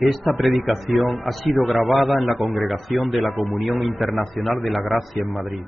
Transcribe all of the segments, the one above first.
Esta predicación ha sido grabada en la Congregación de la Comunión Internacional de la Gracia en Madrid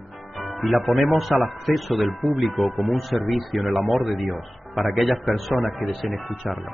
y la ponemos al acceso del público como un servicio en el amor de Dios para aquellas personas que deseen escucharla.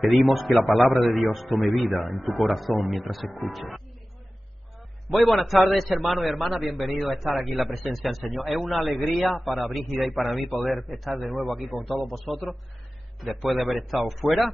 Pedimos que la palabra de Dios tome vida en tu corazón mientras escuches. Muy buenas tardes, hermanos y hermanas. Bienvenidos a estar aquí en la presencia del Señor. Es una alegría para Brígida y para mí poder estar de nuevo aquí con todos vosotros después de haber estado fuera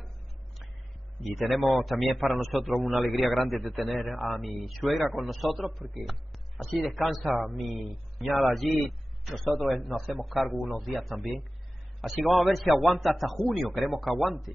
y tenemos también para nosotros una alegría grande de tener a mi suegra con nosotros, porque así descansa mi cuñada allí. Nosotros nos hacemos cargo unos días también. Así que vamos a ver si aguanta hasta junio, queremos que aguante.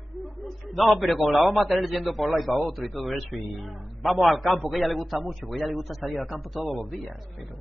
No, pero como la vamos a tener yendo por lado y para otro y todo eso, y vamos al campo, que ella le gusta mucho, porque ella le gusta salir al campo todos los días. Pero...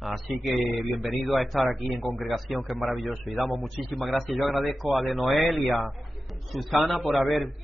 Así que bienvenido a estar aquí en congregación, que es maravilloso. Y damos muchísimas gracias. Yo agradezco a De Noel y a Susana por haber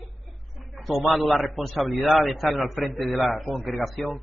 tomado la responsabilidad de estar al frente de la congregación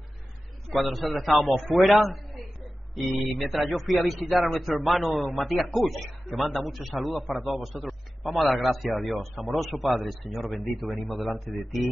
cuando nosotros estábamos fuera y mientras yo fui a visitar a nuestro hermano Matías Kuch, que manda muchos saludos para todos vosotros, vamos a dar gracias a Dios. Amoroso Padre, Señor bendito, venimos delante de ti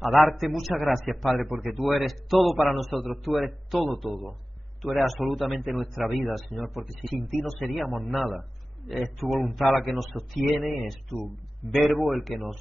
a darte muchas gracias, Padre, porque tú eres todo para nosotros, tú eres todo, todo. Tú eres absolutamente nuestra vida, Señor, porque sin ti no seríamos nada. Es tu voluntad la que nos sostiene, es tu verbo el que nos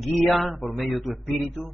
guía por medio de tu Espíritu,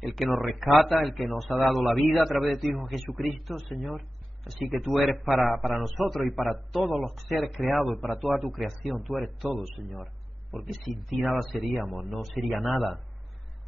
el que nos rescata, el que nos ha dado la vida a través de tu Hijo Jesucristo, Señor. Así que tú eres para, para nosotros y para todos los seres creados y para toda tu creación, tú eres todo, Señor. Porque sin ti nada seríamos, no sería nada.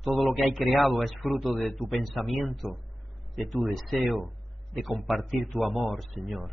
Todo lo que hay creado es fruto de tu pensamiento, de tu deseo de compartir tu amor, Señor.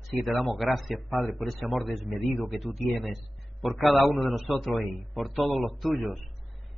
Así que te damos gracias, Padre, por ese amor desmedido que tú tienes por cada uno de nosotros y por todos los tuyos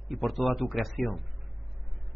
y por toda tu creación,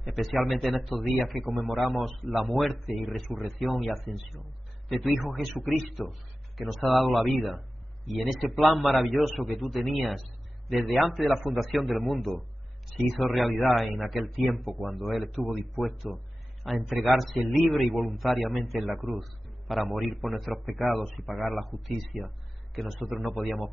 especialmente en estos días que conmemoramos la muerte y resurrección y ascensión de tu Hijo Jesucristo, que nos ha dado la vida, y en ese plan maravilloso que tú tenías desde antes de la fundación del mundo, se hizo realidad en aquel tiempo cuando Él estuvo dispuesto a entregarse libre y voluntariamente en la cruz para morir por nuestros pecados y pagar la justicia que nosotros no podíamos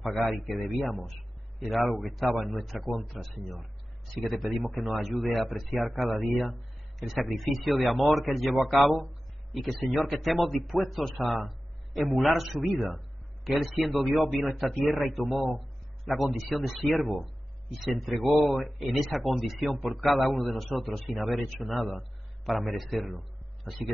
pagar y que debíamos. Era algo que estaba en nuestra contra, Señor. Así que te pedimos que nos ayude a apreciar cada día el sacrificio de amor que Él llevó a cabo y que, Señor, que estemos dispuestos a emular su vida, que Él siendo Dios vino a esta tierra y tomó la condición de siervo y se entregó en esa condición por cada uno de nosotros sin haber hecho nada para merecerlo. Así que,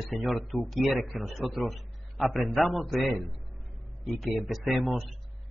Señor, tú quieres que nosotros aprendamos de Él y que empecemos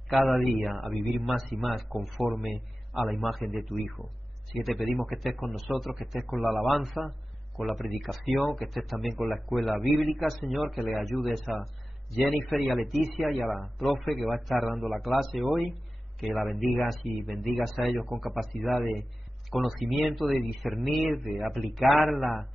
cada día a vivir más y más conforme a la imagen de tu Hijo. Que te pedimos que estés con nosotros, que estés con la alabanza, con la predicación, que estés también con la escuela bíblica, Señor, que le ayudes a Jennifer y a Leticia y a la profe que va a estar dando la clase hoy, que la bendigas y bendigas a ellos con capacidad de conocimiento, de discernir, de aplicarla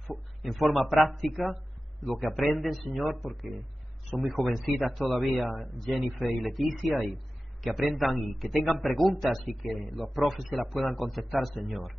en forma práctica lo que aprenden, Señor, porque son muy jovencitas todavía Jennifer y Leticia y que aprendan y que tengan preguntas y que los profes se las puedan contestar, Señor.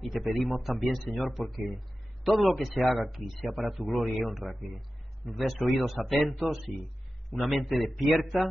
Y te pedimos también, Señor, porque todo lo que se haga aquí sea para tu gloria y honra, que nos des oídos atentos y una mente despierta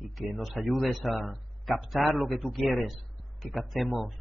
y que nos ayudes a captar lo que tú quieres, que captemos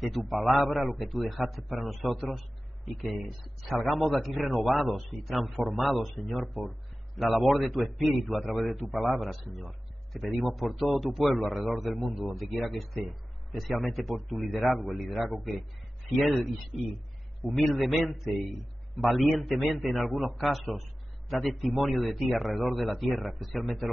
de tu palabra, lo que tú dejaste para nosotros y que salgamos de aquí renovados y transformados, Señor, por la labor de tu Espíritu a través de tu palabra, Señor. Te pedimos por todo tu pueblo alrededor del mundo, donde quiera que esté, especialmente por tu liderazgo, el liderazgo que fiel y, humildemente y valientemente en algunos casos da testimonio de ti alrededor de la tierra, especialmente en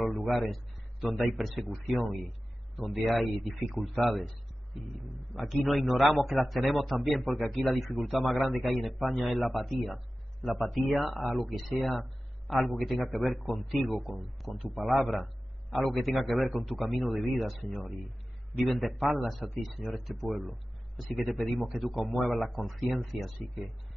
los lugares donde hay persecución y donde hay dificultades. Y aquí no ignoramos que las tenemos también, porque aquí la dificultad más grande que hay en España es la apatía. La apatía a lo que sea algo que tenga que ver contigo, con, con tu palabra, algo que tenga que ver con tu camino de vida, Señor. Y viven de espaldas a ti, Señor, este pueblo. Así que te pedimos que tú conmuevas las conciencias y que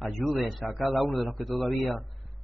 ayudes a cada uno de los que todavía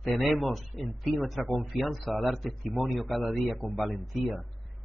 tenemos en ti nuestra confianza a dar testimonio cada día con valentía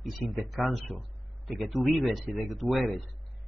y sin descanso de que tú vives y de que tú eres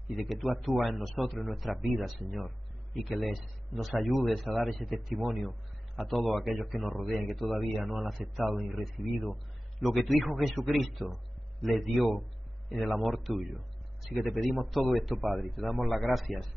y de que tú actúas en nosotros, en nuestras vidas, Señor, y que les nos ayudes a dar ese testimonio a todos aquellos que nos rodean que todavía no han aceptado ni recibido lo que tu Hijo Jesucristo les dio en el amor tuyo. Así que te pedimos todo esto, Padre, y te damos las gracias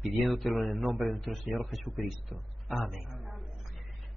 pidiéndotelo en el nombre de nuestro Señor Jesucristo. Amén.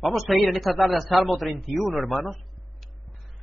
Vamos a ir en esta tarde al Salmo 31, hermanos.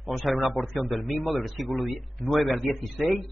Vamos a ver una porción del mismo, del versículo 9 al 16.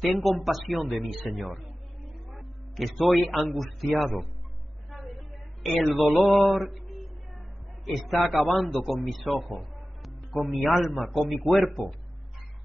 Ten compasión de mí, Señor, que estoy angustiado. El dolor está acabando con mis ojos, con mi alma, con mi cuerpo.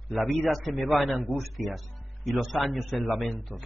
La vida se me va en angustias y los años en lamentos.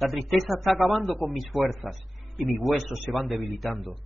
La tristeza está acabando con mis fuerzas y mis huesos se van debilitando.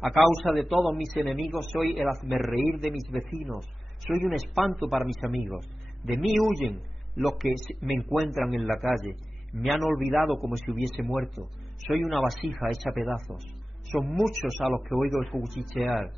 A causa de todos mis enemigos soy el hazmerreír de mis vecinos, soy un espanto para mis amigos. De mí huyen los que me encuentran en la calle, me han olvidado como si hubiese muerto. Soy una vasija hecha pedazos. Son muchos a los que oigo cuchichear.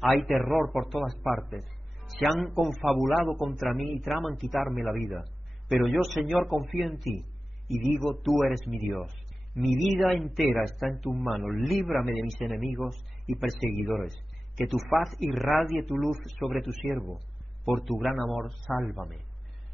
Hay terror por todas partes. Se han confabulado contra mí y traman quitarme la vida. Pero yo, Señor, confío en ti y digo, tú eres mi Dios. Mi vida entera está en tus manos, líbrame de mis enemigos y perseguidores. Que tu faz irradie tu luz sobre tu siervo. Por tu gran amor, sálvame.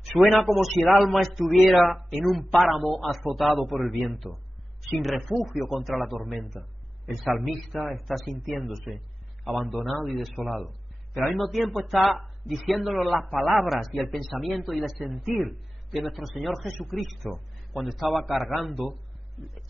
Suena como si el alma estuviera en un páramo azotado por el viento, sin refugio contra la tormenta. El salmista está sintiéndose abandonado y desolado, pero al mismo tiempo está diciéndonos las palabras y el pensamiento y el sentir de nuestro Señor Jesucristo, cuando estaba cargando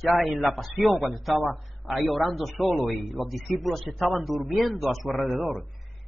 ya en la pasión, cuando estaba ahí orando solo y los discípulos estaban durmiendo a su alrededor.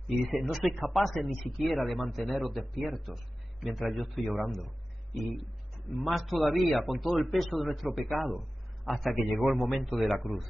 Y dice, no sois capaces ni siquiera de manteneros despiertos mientras yo estoy orando. Y más todavía con todo el peso de nuestro pecado, hasta que llegó el momento de la cruz.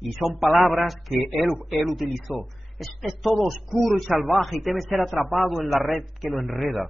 Y son palabras que él, él utilizó. Es, todo oscuro y salvaje y teme ser atrapado en la red que lo enreda.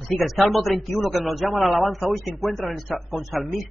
Así que el Salmo 31 que nos llama la alabanza hoy se encuentra con,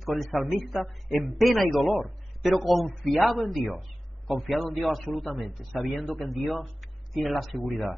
con el salmista en pena y dolor, pero confiado en Dios, confiado en Dios absolutamente, sabiendo que en Dios tiene la seguridad,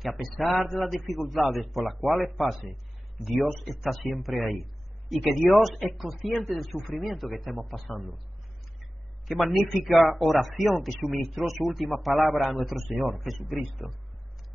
que a pesar de las dificultades por las cuales pase, Dios está siempre ahí y que Dios es consciente del sufrimiento que estemos pasando. Qué magnífica oración que suministró su última palabra a nuestro Señor Jesucristo,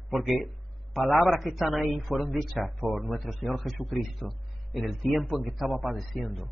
porque palabras que están ahí fueron dichas por nuestro Señor Jesucristo en el tiempo en que estaba padeciendo,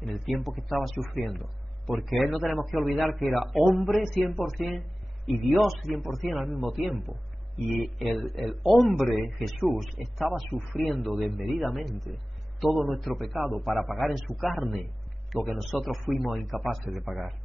en el tiempo que estaba sufriendo, porque Él no tenemos que olvidar que era hombre 100% y Dios 100% al mismo tiempo. Y el, el hombre Jesús estaba sufriendo desmedidamente todo nuestro pecado para pagar en su carne lo que nosotros fuimos incapaces de pagar.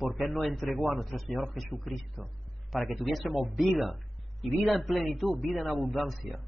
Porque Él nos entregó a nuestro Señor Jesucristo para que tuviésemos vida y vida en plenitud, vida en abundancia.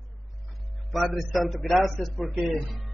Padre Santo, graças porque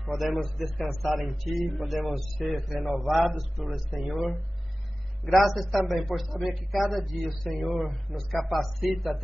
podemos descansar em Ti, podemos ser renovados pelo Senhor. Graças também por saber que cada dia o Senhor nos capacita a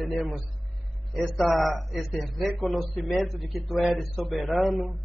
esta, esse reconhecimento de que Tu eres soberano,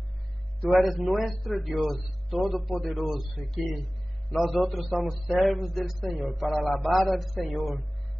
Tu eres nosso Deus todo-poderoso e que nós outros somos servos do Senhor para alabar ao Senhor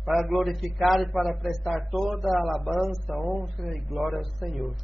para glorificar e para prestar toda a alabança, honra e glória ao Senhor.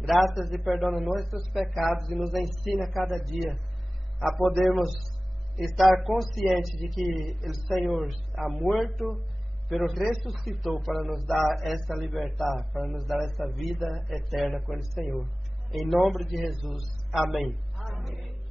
Graças e perdona nossos pecados e nos ensina cada dia a podermos estar conscientes de que o Senhor ha morto, pero ressuscitou para nos dar essa liberdade, para nos dar essa vida eterna com o Senhor. Em nome de Jesus. Amém. Amém.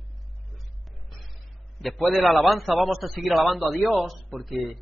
Después de la alabanza vamos a seguir alabando a Dios porque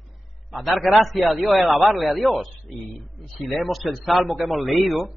a dar gracias a Dios y alabarle a Dios. Y si leemos el salmo que hemos leído,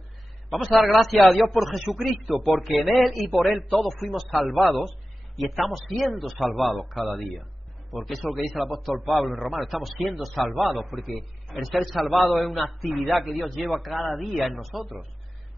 vamos a dar gracias a Dios por Jesucristo, porque en Él y por Él todos fuimos salvados y estamos siendo salvados cada día. Porque eso es lo que dice el apóstol Pablo en Romano, estamos siendo salvados, porque el ser salvado es una actividad que Dios lleva cada día en nosotros,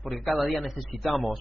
porque cada día necesitamos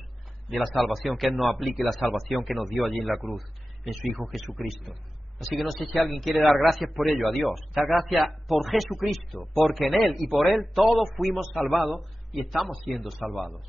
de la salvación, que Él nos aplique la salvación que nos dio allí en la cruz, en su Hijo Jesucristo. Así que no sé si alguien quiere dar gracias por ello a Dios. Dar gracias por Jesucristo, porque en Él y por Él todos fuimos salvados y estamos siendo salvados.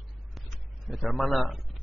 Nuestra hermana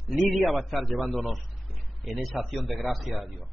Lidia va a estar llevándonos en esa acción de gracia a Dios.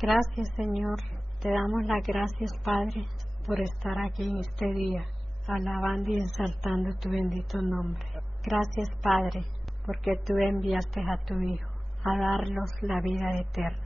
Gracias Señor, te damos las gracias Padre por estar aquí en este día, alabando y exaltando tu bendito nombre. Gracias Padre, porque tú enviaste a tu Hijo a darnos la vida eterna.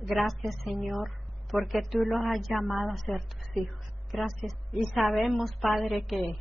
Gracias Señor, porque tú los has llamado a ser tus hijos. Gracias. Y sabemos, Padre, que,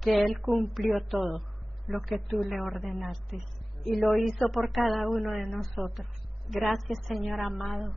que Él cumplió todo lo que tú le ordenaste y lo hizo por cada uno de nosotros. Gracias, Señor amado,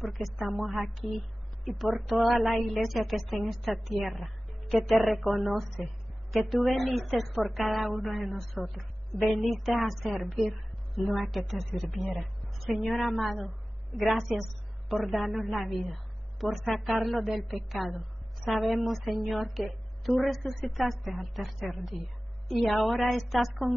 porque estamos aquí y por toda la iglesia que está en esta tierra, que te reconoce, que tú veniste por cada uno de nosotros. Veniste a servir, no a que te sirviera. Señor amado, gracias por darnos la vida, por sacarlo del pecado. Sabemos, Señor, que tú resucitaste al tercer día y ahora estás con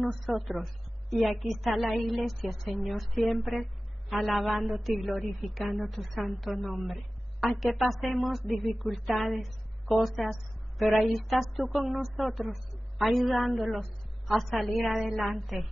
nosotros. Y aquí está la iglesia, Señor, siempre alabándote y glorificando tu santo nombre. Aunque pasemos dificultades, cosas, pero ahí estás tú con nosotros, ayudándolos a salir adelante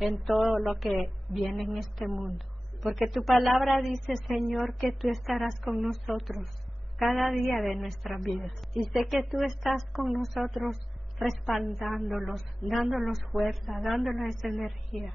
en todo lo que viene en este mundo. Porque tu palabra dice, Señor, que tú estarás con nosotros cada día de nuestras vidas. Y sé que tú estás con nosotros respaldándolos, dándolos fuerza, dándoles energía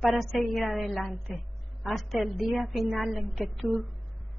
para seguir adelante hasta el día final en que tú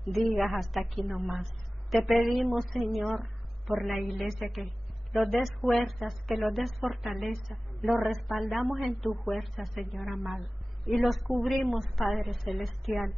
digas hasta aquí no más. Te pedimos, Señor, por la iglesia que los des fuerzas, que los des fortaleza, los respaldamos en tu fuerza, Señor amado, y los cubrimos, Padre Celestial,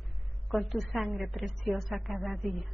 con tu sangre preciosa cada día.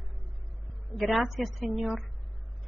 Gracias, Señor,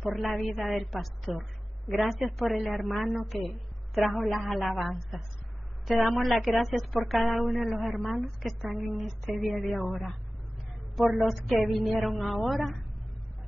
por la vida del pastor. Gracias por el hermano que trajo las alabanzas. Te damos las gracias por cada uno de los hermanos que están en este día de ahora. Por los que vinieron ahora,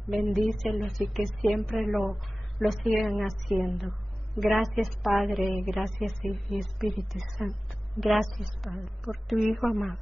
bendícelos y que siempre lo, lo sigan haciendo. Gracias Padre, gracias Hijo Espíritu Santo. Gracias Padre por tu Hijo amado.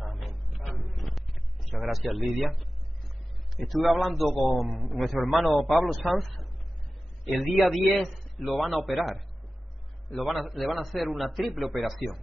Amén. Muchas gracias Lidia. Estuve hablando con nuestro hermano Pablo Sanz el día 10 lo van a operar. Lo van a, le van a hacer una triple operación.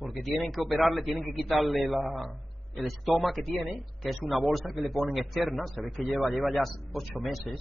Porque tienen que operarle, tienen que quitarle la, el estómago que tiene, que es una bolsa que le ponen externa. Sabéis que lleva, lleva ya ocho meses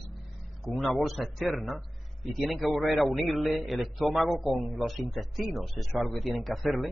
con una bolsa externa. Y tienen que volver a unirle el estómago con los intestinos. Eso es algo que tienen que hacerle.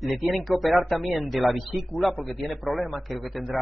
Le tienen que operar también de la vesícula porque tiene problemas, creo que tendrá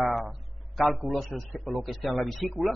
cálculos o lo que sea en la vesícula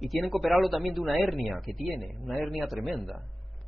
y tienen que operarlo también de una hernia que tiene, una hernia tremenda.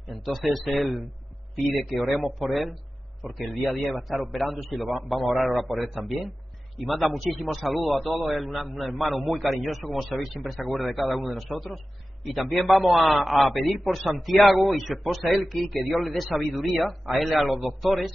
Entonces él pide que oremos por él, porque el día a día va a estar operándose y lo vamos a orar ahora por él también. Y manda muchísimos saludos a todos, él un hermano muy cariñoso, como sabéis, siempre se acuerda de cada uno de nosotros. Y también vamos a, pedir por Santiago y su esposa Elki, que Dios le dé sabiduría a él y a los doctores,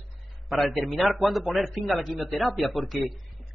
para determinar cuándo poner fin a la quimioterapia, porque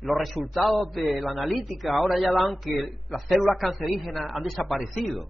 los resultados de la analítica ahora ya dan que las células cancerígenas han desaparecido,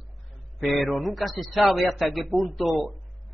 pero nunca se sabe hasta qué punto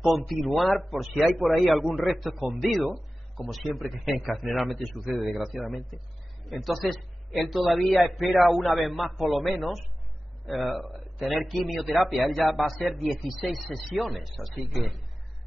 continuar por si hay por ahí algún resto escondido, como siempre que generalmente sucede desgraciadamente. Entonces, él todavía espera una vez más por lo menos eh, tener quimioterapia. Él ya va a hacer 16 sesiones, así que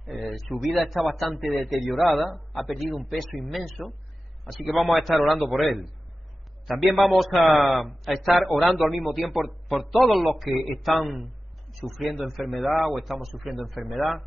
eh, su vida está bastante deteriorada, ha perdido un peso inmenso Así que vamos a estar orando por él. También vamos a, estar orando al mismo tiempo por, todos los que están sufriendo enfermedad o estamos sufriendo enfermedad.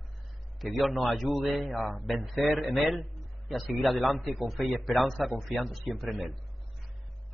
Que Dios nos ayude a vencer en Él y a seguir adelante con fe y esperanza, confiando siempre en Él.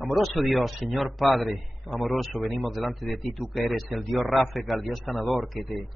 Amoroso Dios, Señor Padre, amoroso, venimos delante de ti, tú que eres el Dios Ráfeca, el Dios sanador, que te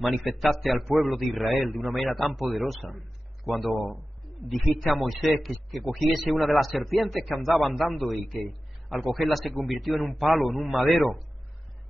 manifestaste al pueblo de Israel de una manera tan poderosa, cuando dijiste a Moisés que, cogiese una de las serpientes que andaba andando y que al cogerla se convirtió en un palo, en un madero,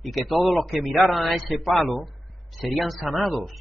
y que todos los que miraran a ese palo serían sanados.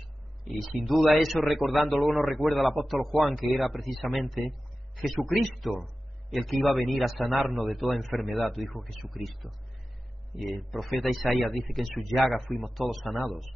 Y sin duda eso, recordándolo, nos recuerda el apóstol Juan, que era precisamente Jesucristo el que iba a venir a sanarnos de toda enfermedad, tu Hijo Jesucristo. Y el profeta Isaías dice que en sus llagas fuimos todos sanados.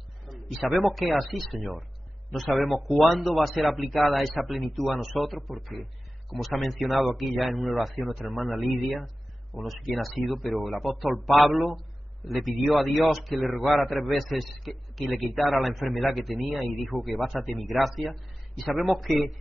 Y sabemos que es así, Señor. No sabemos cuándo va a ser aplicada esa plenitud a nosotros, porque, como se ha mencionado aquí ya en una oración nuestra hermana Lidia, o no sé quién ha sido, pero el apóstol Pablo le pidió a Dios que le rogara tres veces que, le quitara la enfermedad que tenía y dijo que bástate mi gracia. Y sabemos que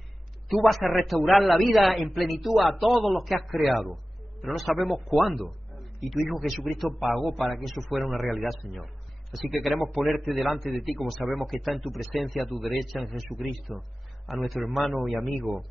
tú vas a restaurar la vida en plenitud a todos los que has creado, pero no sabemos cuándo. Y tu Hijo Jesucristo pagó para que eso fuera una realidad, Señor. Así que queremos ponerte delante de ti, como sabemos que está en tu presencia, a tu derecha, en Jesucristo, a nuestro hermano y amigo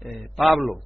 eh, Pablo,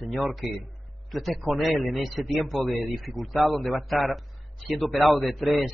Señor, que tú estés con él en ese tiempo de dificultad donde va a estar siendo operado de tres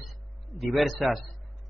diversas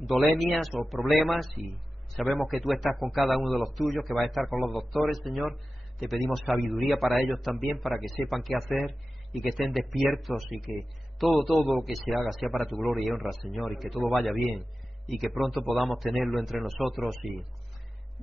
dolemias o problemas y sabemos que tú estás con cada uno de los tuyos, que va a estar con los doctores, Señor. Te pedimos sabiduría para ellos también, para que sepan qué hacer y que estén despiertos y que todo, todo lo que se haga sea para tu gloria y honra, Señor, y que todo vaya bien y que pronto podamos tenerlo entre nosotros y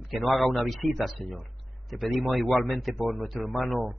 que nos haga una visita, Señor. Te pedimos igualmente por nuestro hermano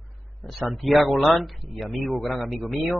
Santiago Lang y amigo, gran amigo mío,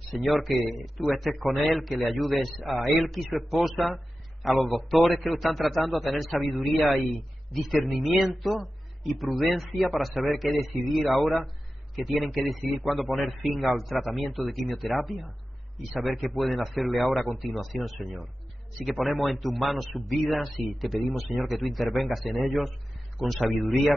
Señor, que tú estés con él, que le ayudes a él y su esposa, a los doctores que lo están tratando a tener sabiduría y discernimiento y prudencia para saber qué decidir ahora que tienen que decidir cuándo poner fin al tratamiento de quimioterapia y saber qué pueden hacerle ahora a continuación, Señor. Así que ponemos en tus manos sus vidas y te pedimos, Señor, que tú intervengas en ellos con sabiduría,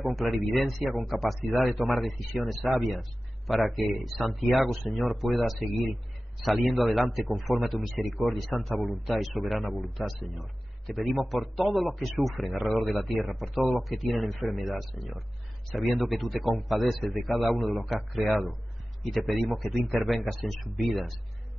con clarividencia, con capacidad de tomar decisiones sabias, para que Santiago, Señor, pueda seguir saliendo adelante conforme a tu misericordia y santa voluntad y soberana voluntad, Señor. Te pedimos por todos los que sufren alrededor de la tierra, por todos los que tienen enfermedad, Señor, sabiendo que tú te compadeces de cada uno de los que has creado y te pedimos que tú intervengas en sus vidas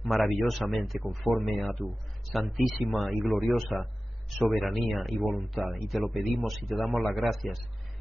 maravillosamente conforme a tu santísima y gloriosa soberanía y voluntad. Y te lo pedimos y te damos las gracias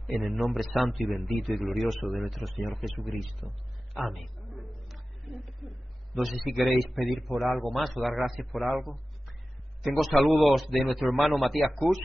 en el nombre santo y bendito y glorioso de nuestro Señor Jesucristo. Amén. No sé si queréis pedir por algo más o dar gracias por algo. Tengo saludos de nuestro hermano Matías Kusch.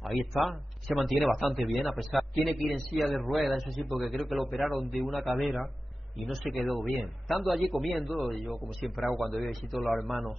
Ahí está. Se mantiene bastante bien, a pesar. Tiene que ir en silla de ruedas, eso sí, porque creo que lo operaron de una cadera y no se quedó bien. Estando allí comiendo, yo como siempre hago cuando yo visito a los hermanos,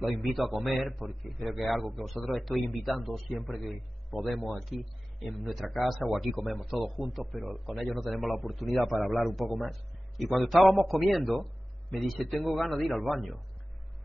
los invito a comer, porque creo que es algo que vosotros estoy invitando siempre que podemos aquí en nuestra casa o aquí comemos todos juntos, pero con ellos no tenemos la oportunidad para hablar un poco más. Y cuando estábamos comiendo, me dice, tengo ganas de ir al baño.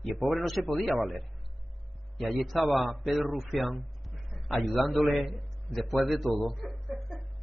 Y el pobre no se podía valer. Y allí estaba Pedro Rufián ayudándole, después de todo,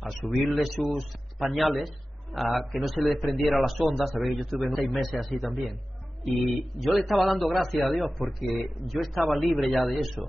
a subirle sus pañales, a que no se le desprendiera las ondas. Sabéis yo estuve seis meses así también. Y yo le estaba dando gracias a Dios porque yo estaba libre ya de eso.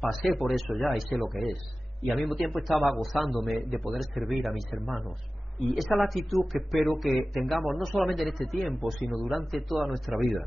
Pasé por eso ya y sé lo que es. Y al mismo tiempo estaba gozándome de poder servir a mis hermanos. Y esa es la actitud que espero que tengamos no solamente en este tiempo, sino durante toda nuestra vida.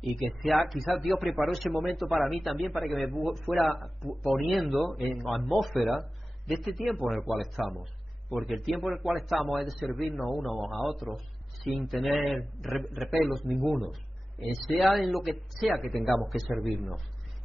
Y que sea, quizás Dios preparó ese momento para mí también, para que me fuera poniendo en atmósfera de este tiempo en el cual estamos. Porque el tiempo en el cual estamos es de servirnos unos a otros sin tener repelos ningunos, eh, sea en lo que sea que tengamos que servirnos.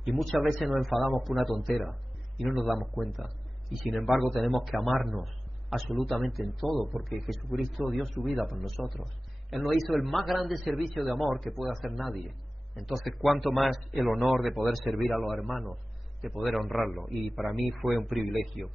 Y muchas veces nos enfadamos por una tontera y no nos damos cuenta. Y sin embargo tenemos que amarnos absolutamente en todo, porque Jesucristo dio su vida por nosotros. Él nos hizo el más grande servicio de amor que puede hacer nadie. Entonces, cuánto más el honor de poder servir a los hermanos, de poder honrarlo. Y para mí fue un privilegio.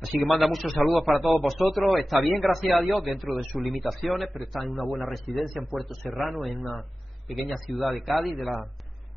Así que manda muchos saludos para todos vosotros. Está bien, gracias a Dios, dentro de sus limitaciones, pero está en una buena residencia en Puerto Serrano, en una pequeña ciudad de Cádiz. De la...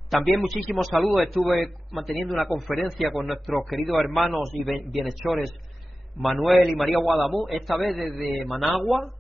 También muchísimos saludos. Estuve manteniendo una conferencia con nuestros queridos hermanos y bienhechores Manuel y María Guadamú, esta vez desde Managua,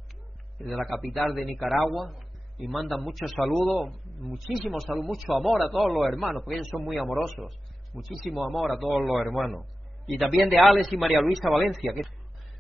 desde la capital de Nicaragua. Y mandan muchos saludos, muchísimos saludos, mucho amor a todos los hermanos, porque ellos son muy amorosos. Muchísimo amor a todos los hermanos y también de Alex y María Luisa Valencia,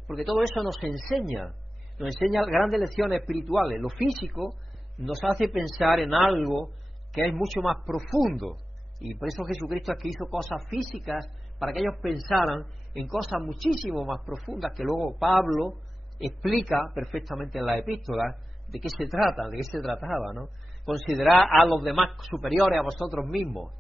porque todo eso nos enseña, nos enseña grandes lecciones espirituales. Lo físico nos hace pensar en algo que es mucho más profundo, y por eso Jesucristo es que hizo cosas físicas para que ellos pensaran en cosas muchísimo más profundas que luego Pablo explica perfectamente en la epístola de qué se trata, de qué se trataba, ¿no? Considerar a los demás superiores a vosotros mismos.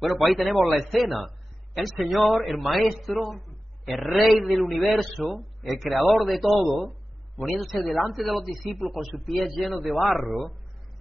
Bueno, pues ahí tenemos la escena el Señor, el Maestro, el Rey del universo, el Creador de todo, poniéndose delante de los discípulos con sus pies llenos de barro,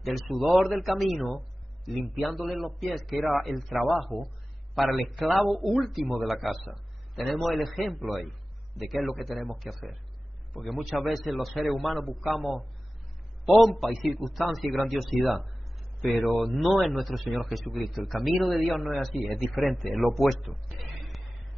del sudor del camino, limpiándoles los pies, que era el trabajo para el esclavo último de la casa. Tenemos el ejemplo ahí de qué es lo que tenemos que hacer. Porque muchas veces los seres humanos buscamos pompa y circunstancia y grandiosidad pero no es nuestro Señor Jesucristo. El camino de Dios no es así, es diferente, es lo opuesto.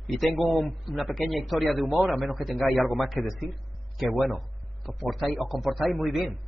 Y tengo una pequeña historia de humor, a menos que tengáis algo más que decir, que bueno, os, os comportáis muy bien.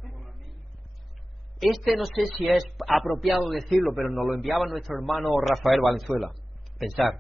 Este no sé si es apropiado decirlo, pero nos lo enviaba nuestro hermano Rafael Valenzuela. Pensar,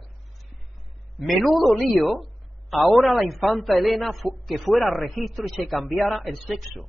menudo lío ahora la infanta Elena que fuera a registro y se cambiara el sexo.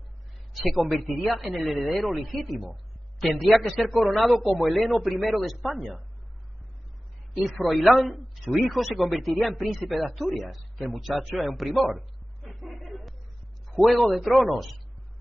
Se convertiría en el heredero legítimo tendría que ser coronado como Heleno I de España. Y Froilán, su hijo, se convertiría en príncipe de Asturias, que el muchacho es un primor. Juego de Tronos,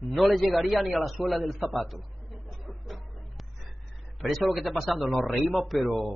no le llegaría ni a la suela del zapato. Pero eso es lo que está pasando, nos reímos, pero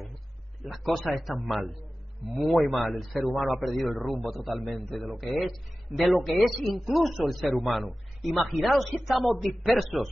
las cosas están mal, muy mal. El ser humano ha perdido el rumbo totalmente de lo que es, de lo que es incluso el ser humano. Imaginaos si estamos dispersos,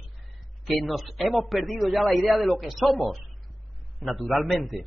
que nos hemos perdido ya la idea de lo que somos, naturalmente.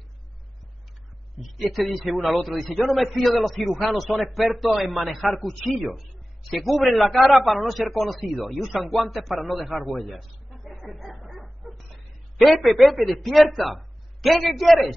Este dice uno al otro, dice, yo no me fío de los cirujanos, son expertos en manejar cuchillos. Se cubren la cara para no ser conocidos y usan guantes para no dejar huellas. Pepe, Pepe, despierta. ¿Qué, qué quieres?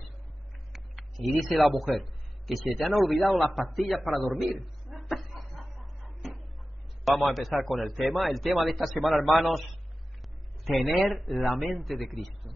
Y dice la mujer, que se te han olvidado las pastillas para dormir. Vamos a empezar con el tema. El tema de esta semana, hermanos, tener la mente de Cristo.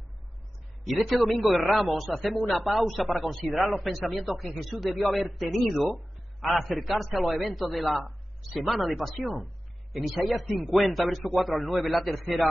Y en este domingo de Ramos hacemos una pausa para considerar los pensamientos que Jesús debió haber tenido al acercarse a los eventos de la semana de pasión. En Isaías 50, verso 4 al 9, la tercera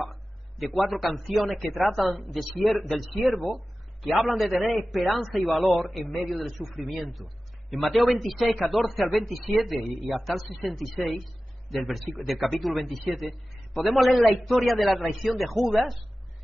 de cuatro canciones que tratan de del siervo, que hablan de tener esperanza y valor en medio del sufrimiento. En Mateo 26, 14 al 27 y hasta el 66 del, del capítulo 27, podemos leer la historia de la traición de Judas,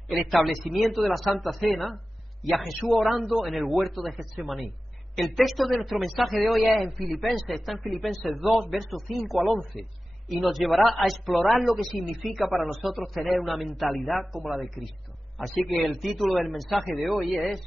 el establecimiento de la Santa Cena y a Jesús orando en el huerto de Getsemaní. El texto de nuestro mensaje de hoy es en Filipenses, está en Filipenses 2, versos 5 al 11, y nos llevará a explorar lo que significa para nosotros tener una mentalidad como la de Cristo. Así que el título del mensaje de hoy es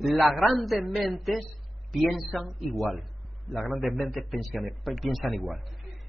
Las grandes mentes piensan igual. Las grandes mentes piensan, piensan igual.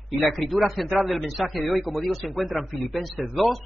Y la escritura central del mensaje de hoy, como digo, se encuentra en Filipenses 2,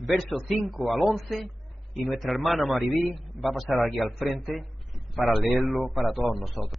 versos 5 al 11, y nuestra hermana Maribí va a pasar aquí al frente para leerlo para todos nosotros.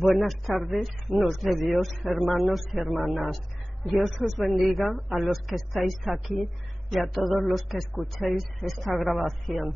Buenas tardes, nos de Dios, hermanos y hermanas. Dios os bendiga a los que estáis aquí y a todos los que escuchéis esta grabación.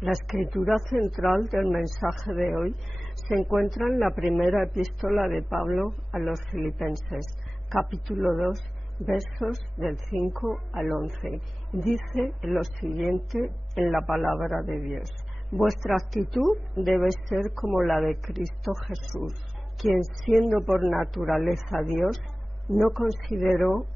La escritura central del mensaje de hoy se encuentra en la primera epístola de Pablo a los filipenses, capítulo 2, versos del 5 al 11. Dice lo siguiente en la palabra de Dios. Vuestra actitud debe ser como la de Cristo Jesús, quien siendo por naturaleza Dios, no consideró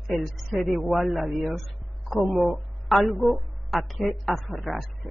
el ser igual a Dios como algo a que aferrarse.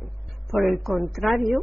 Por el contrario,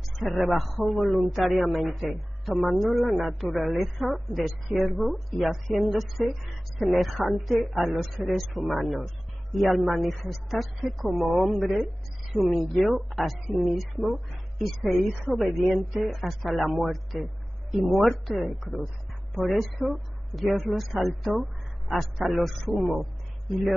se rebajó voluntariamente, tomando la naturaleza de siervo y haciéndose semejante a los seres humanos. Y al manifestarse como hombre, se humilló a sí mismo y se hizo obediente hasta la muerte, y muerte de cruz. Por eso Dios lo saltó hasta lo sumo y le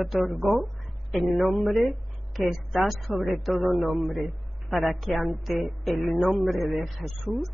otorgó el nombre que está sobre todo nombre, para que ante el nombre de Jesús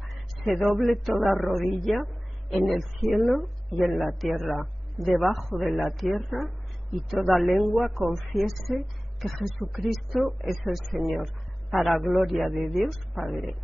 se doble toda rodilla en el cielo y en la tierra, debajo de la tierra, y toda lengua confiese que Jesucristo es el Señor, para gloria de Dios Padre.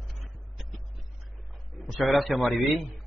Muchas gracias, Maribí.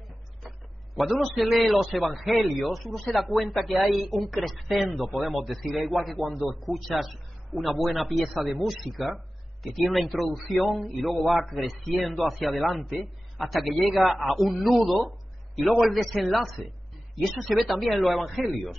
Cuando uno se lee los evangelios, uno se da cuenta que hay un crescendo, podemos decir, es igual que cuando escuchas una buena pieza de música, que tiene una introducción y luego va creciendo hacia adelante hasta que llega a un nudo y luego el desenlace. Y eso se ve también en los evangelios.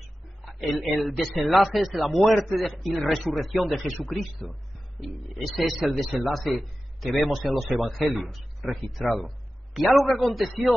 El, desenlace es la muerte y la resurrección de Jesucristo. Y ese es el desenlace que vemos en los evangelios registrados. Y algo que aconteció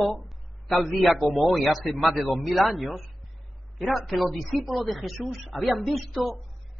tal día como hoy, hace más de dos mil años, era que los discípulos de Jesús habían visto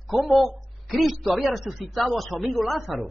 cómo Cristo había resucitado a su amigo Lázaro,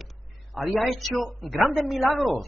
había hecho grandes milagros,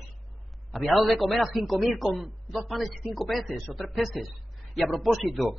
había dado de comer a cinco mil con dos panes y cinco peces o tres peces. Y a propósito,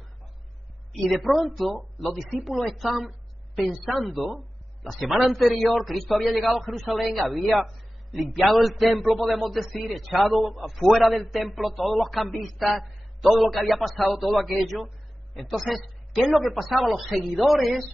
y de pronto los discípulos están pensando, la semana anterior Cristo había llegado a Jerusalén, había limpiado el templo, podemos decir, echado fuera del templo todos los cambistas, todo lo que había pasado, todo aquello. Entonces, ¿qué es lo que pasaba? Los seguidores,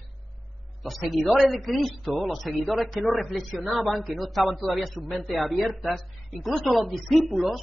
los seguidores de Cristo, los seguidores que no reflexionaban, que no estaban todavía sus mentes abiertas, incluso los discípulos,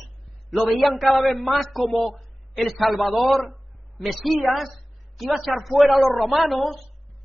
lo veían cada vez más como el Salvador, Mesías, que iba a echar fuera a los romanos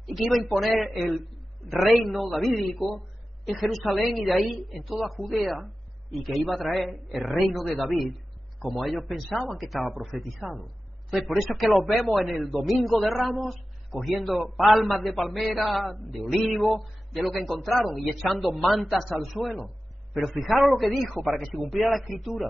y que iba a imponer el reino davídico en Jerusalén y de ahí en toda Judea y que iba a traer el reino de David como ellos pensaban que estaba profetizado. Entonces, por eso es que los vemos en el domingo de Ramos cogiendo palmas de palmera, de olivo, de lo que encontraron y echando mantas al suelo. Pero fijaros lo que dijo para que se cumpliera la escritura.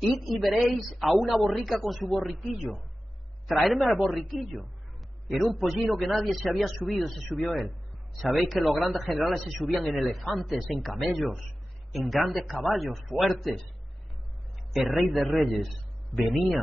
Id y veréis a una borrica con su borriquillo. Traerme al borriquillo. Era un pollino que nadie se había subido, se subió él. Sabéis que los grandes generales se subían en elefantes, en camellos, en grandes caballos fuertes. El rey de reyes venía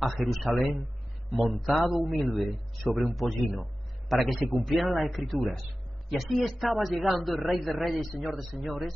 a Jerusalén montado humilde sobre un pollino para que se cumplieran las escrituras. Y así estaba llegando el rey de reyes y señor de señores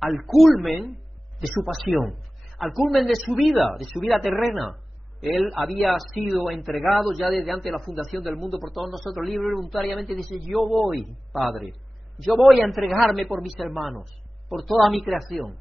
al culmen de su pasión, al culmen de su vida, de su vida terrena. Él había sido entregado ya desde antes de la fundación del mundo por todos nosotros, libre y voluntariamente, dice, yo voy, Padre, yo voy a entregarme por mis hermanos, por toda mi creación.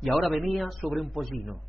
Y ahora venía sobre un pollino.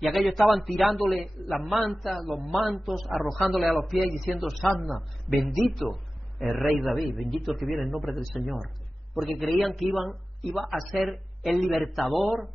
Y aquellos estaban tirándole las mantas, los mantos, arrojándole a los pies y diciendo, Sanna, bendito el rey David, bendito el que viene en nombre del Señor. Porque creían que iban, iba a ser el libertador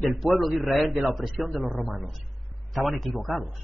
del pueblo de Israel de la opresión de los romanos. Estaban equivocados.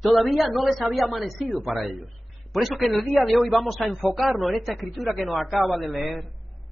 Todavía no les había amanecido para ellos. Por eso que en el día de hoy vamos a enfocarnos en esta escritura que nos acaba de leer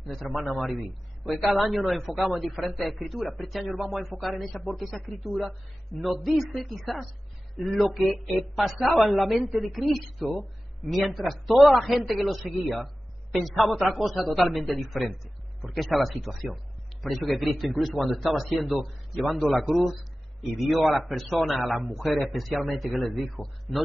nuestra hermana Maribí. Porque cada año nos enfocamos en diferentes escrituras, pero este año nos vamos a enfocar en esa porque esa escritura nos dice quizás lo que eh, pasaba en la mente de Cristo mientras toda la gente que lo seguía pensaba otra cosa totalmente diferente porque esa es la situación. Por eso que Cristo, incluso cuando estaba haciendo, llevando la cruz y vio a las personas, a las mujeres especialmente, que les dijo, no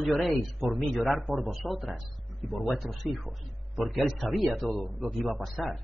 lloréis por mí, llorar por vosotras y por vuestros hijos, porque Él sabía todo lo que iba a pasar.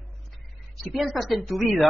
Si piensas en tu vida,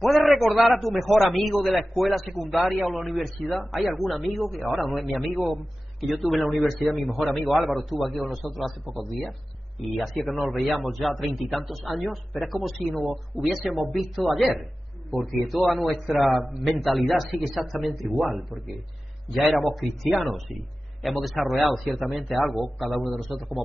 ¿puedes recordar a tu mejor amigo de la escuela secundaria o la universidad? ¿Hay algún amigo que ahora no es mi amigo que yo tuve en la universidad, mi mejor amigo Álvaro estuvo aquí con nosotros hace pocos días? y hacía que no nos veíamos ya treinta y tantos años, pero es como si nos hubiésemos visto ayer, porque toda nuestra mentalidad sigue exactamente igual, porque ya éramos cristianos y hemos desarrollado ciertamente algo, cada uno de nosotros como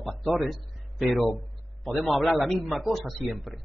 pastores, pero podemos hablar la misma cosa siempre.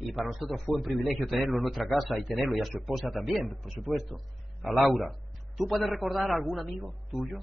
Y para nosotros fue un privilegio tenerlo en nuestra casa y tenerlo y a su esposa también, por supuesto, a Laura. ¿Tú puedes recordar a algún amigo tuyo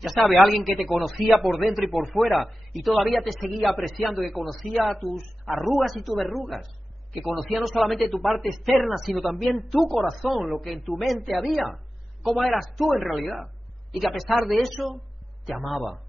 ya sabe, alguien que te conocía por dentro y por fuera y todavía te seguía apreciando, que conocía tus arrugas y tus verrugas, que conocía no solamente tu parte externa, sino también tu corazón, lo que en tu mente había, cómo eras tú en realidad, y que a pesar de eso te amaba.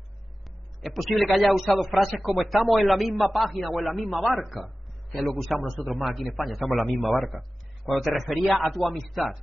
Es posible que haya usado frases como estamos en la misma página o en la misma barca, que es lo que usamos nosotros más aquí en España, estamos en la misma barca, cuando te refería a tu amistad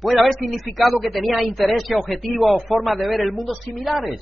puede haber significado que tenía intereses, objetivos o formas de ver el mundo similares.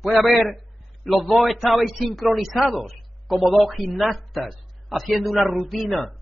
Puede haber los dos estabais sincronizados como dos gimnastas haciendo una rutina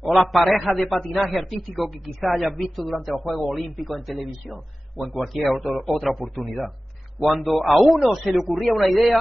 o las parejas de patinaje artístico que quizás hayas visto durante los Juegos Olímpicos en televisión o en cualquier otra oportunidad. Cuando a uno se le ocurría una idea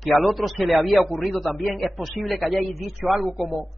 que al otro se le había ocurrido también, es posible que hayáis dicho algo como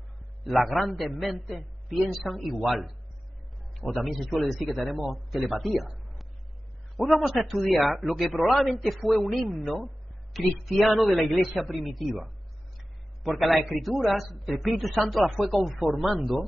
las grandes mentes piensan igual o también se suele decir que tenemos telepatía. Hoy vamos a estudiar lo que probablemente fue un himno cristiano de la iglesia primitiva, porque las escrituras el Espíritu Santo las fue conformando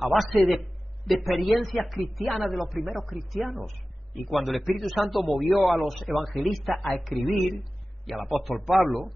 a base de, experiencias cristianas de los primeros cristianos. Y cuando el Espíritu Santo movió a los evangelistas a escribir, y al apóstol Pablo,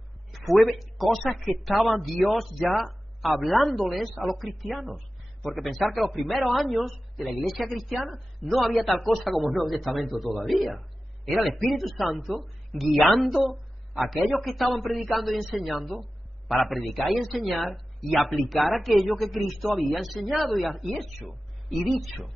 fue cosas que estaba Dios ya hablándoles a los cristianos. Porque pensar que los primeros años de la iglesia cristiana no había tal cosa como el Nuevo Testamento todavía. Era el Espíritu Santo guiando a aquellos que estaban predicando y enseñando para predicar y enseñar y aplicar aquello que Cristo había enseñado y, hecho y dicho.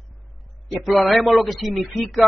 Y exploraremos lo que significa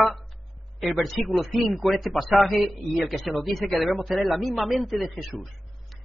el versículo 5 en este pasaje y el que se nos dice que debemos tener la misma mente de Jesús.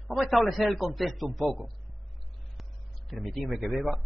Vamos a establecer el contexto un poco. Permitidme que beba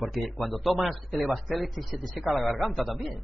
porque cuando tomas el Evastel este se te seca la garganta también.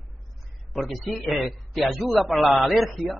Porque sí, eh, te ayuda para la alergia,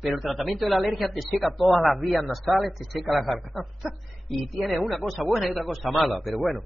pero el tratamiento de la alergia te seca todas las vías nasales, te seca la garganta y tiene una cosa buena y otra cosa mala. Pero bueno,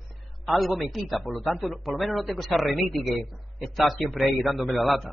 algo me quita, por lo tanto, por lo menos no tengo esa reniti que está siempre ahí dándome la lata.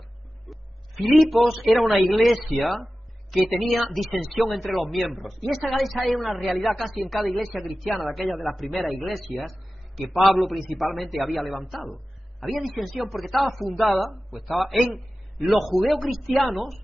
Filipos era una iglesia que tenía disensión entre los miembros. Y esa, esa era una realidad casi en cada iglesia cristiana, de aquellas de las primeras iglesias, que Pablo principalmente había levantado. Había disensión porque estaba fundada, pues estaba en los judeocristianos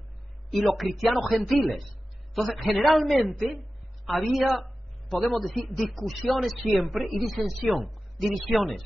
y los cristianos gentiles. Entonces, generalmente había, podemos decir, discusiones siempre y disensión, divisiones.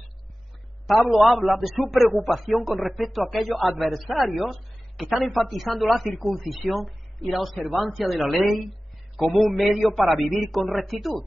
Pablo habla de su preocupación con respecto a aquellos adversarios que están enfatizando la circuncisión y la observancia de la ley como un medio para vivir con rectitud.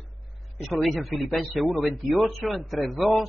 Eso lo dice en Filipenses 1, 28, en 3.2,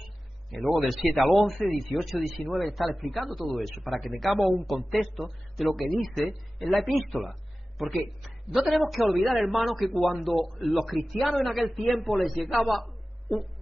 y luego del 7 al 11, 18, 19, está explicando todo eso, para que tengamos un contexto de lo que dice en la epístola. Porque no tenemos que olvidar, hermanos, que cuando los cristianos en aquel tiempo les llegaba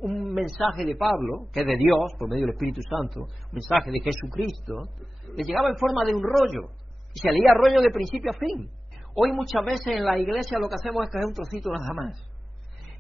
un, mensaje de Pablo, que es de Dios, por medio del Espíritu Santo, un mensaje de Jesucristo, les llegaba en forma de un rollo, y se leía rollo de principio a fin. Hoy muchas veces en la iglesia lo que hacemos es coger un trocito nada más.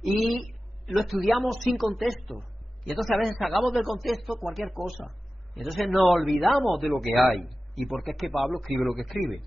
Y lo estudiamos sin contexto. Y entonces a veces sacamos del contexto cualquier cosa. Y entonces nos olvidamos de lo que hay. Y por qué es que Pablo escribe lo que escribe.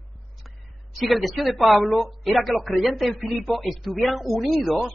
Así que el deseo de Pablo era que los creyentes en Filipo estuvieran unidos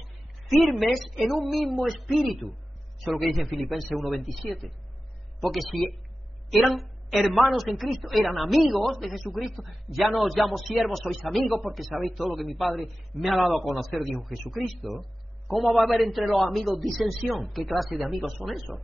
firmes en un mismo espíritu. Eso es lo que dice en Filipenses 1.27. Porque si eran hermanos en Cristo, eran amigos de Jesucristo, ya no os llamo siervos, sois amigos porque sabéis todo lo que mi Padre me ha dado a conocer, dijo Jesucristo. ¿Cómo va a haber entre los amigos disensión? ¿Qué clase de amigos son esos?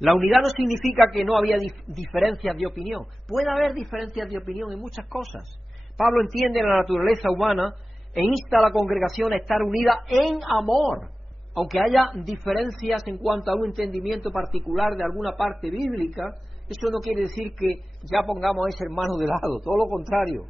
La unidad no significa que no había diferencias de opinión. Puede haber diferencias de opinión en muchas cosas. Pablo entiende la naturaleza humana e insta a la congregación a estar unida en amor, aunque haya diferencias en cuanto a un entendimiento particular de alguna parte bíblica, eso no quiere decir que ya pongamos a ese hermano de lado, todo lo contrario.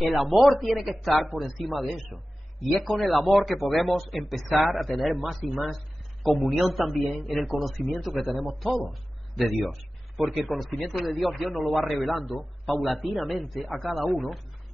El amor tiene que estar por encima de eso. Y es con el amor que podemos empezar a tener más y más comunión también en el conocimiento que tenemos todos de Dios. Porque el conocimiento de Dios, Dios nos lo va revelando paulatinamente a cada uno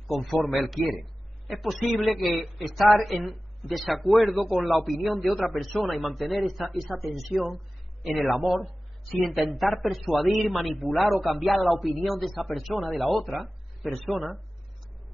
conforme Él quiere. Es posible que estar en desacuerdo con la opinión de otra persona y mantener esa, esa tensión en el amor, sin intentar persuadir, manipular o cambiar la opinión de esa persona, de la otra persona.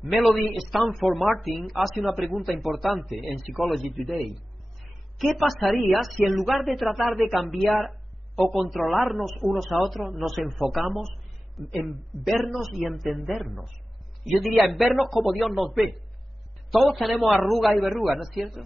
Melody Stanford Martin hace una pregunta importante en Psychology Today. ¿Qué pasaría si en lugar de tratar de cambiar o controlarnos unos a otros, nos enfocamos en vernos y entendernos? Yo diría en vernos como Dios nos ve, todos tenemos arrugas y verrugas, ¿no es cierto?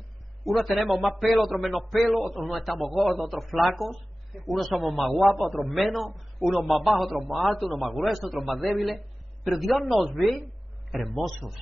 Unos tenemos más pelo, otros menos pelo, otros no estamos gordos, otros flacos, unos somos más guapos, otros menos, unos más bajos, otros más altos, unos más gruesos, otros más débiles. Pero Dios nos ve hermosos,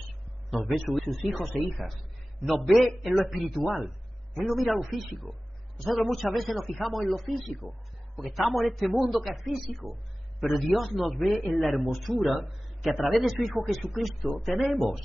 nos ve sus hijos e hijas, nos ve en lo espiritual, Él no mira lo físico. Nosotros muchas veces nos fijamos en lo físico, porque estamos en este mundo que es físico, pero Dios nos ve en la hermosura que a través de su Hijo Jesucristo tenemos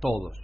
todos.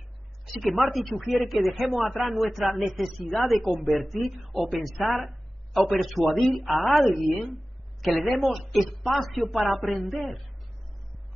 Así que Marty sugiere que dejemos atrás nuestra necesidad de convertir o pensar o persuadir a alguien, que le demos espacio para aprender,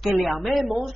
que le amemos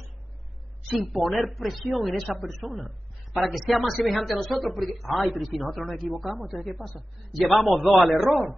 sin poner presión en esa persona, para que sea más semejante a nosotros, porque, ay, pero si nosotros nos equivocamos, entonces ¿qué pasa? Llevamos dos al error.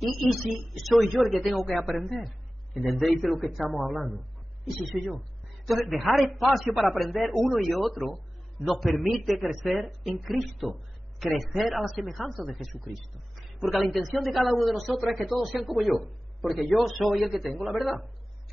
¿Y, y si soy yo el que tengo que aprender? ¿Entendéis de lo que estamos hablando? ¿Y si soy yo? Entonces, dejar espacio para aprender uno y otro nos permite crecer en Cristo, crecer a la semejanza de Jesucristo. Porque la intención de cada uno de nosotros es que todos sean como yo, porque yo soy el que tengo la verdad.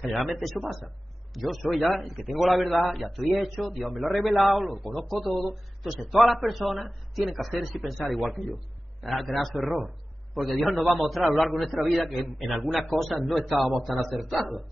Generalmente eso pasa. Yo soy ya el que tengo la verdad, ya estoy hecho, Dios me lo ha revelado, lo conozco todo. Entonces todas las personas tienen que hacerse y pensar igual que yo. Será su error. Porque Dios nos va a mostrar a lo largo de nuestra vida que en algunas cosas no estábamos tan acertados.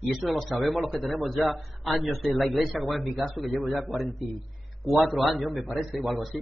Y eso lo sabemos los que tenemos ya años en la iglesia, como es mi caso, que llevo ya 40, cuatro años, me parece, o algo así,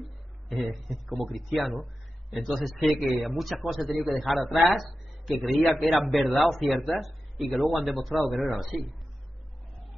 eh, como cristiano. Entonces sé que muchas cosas he tenido que dejar atrás, que creía que eran verdad o ciertas, y que luego han demostrado que no eran así.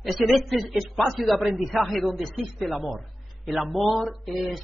Es en este espacio de aprendizaje donde existe el amor. El amor es,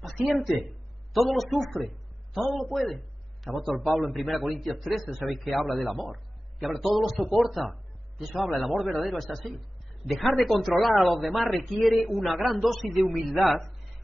paciente, todo lo sufre, todo lo puede. El apóstol Pablo en 1 Corintios 13, sabéis que habla del amor, que habla, todo lo soporta. De eso habla, el amor verdadero es así. Dejar de controlar a los demás requiere una gran dosis de humildad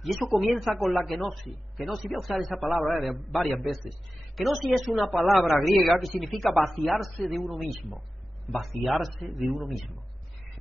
y eso comienza con la kenosis. Kenosis, voy a usar esa palabra varias veces. Kenosis es una palabra griega que significa vaciarse de uno mismo. Vaciarse de uno mismo.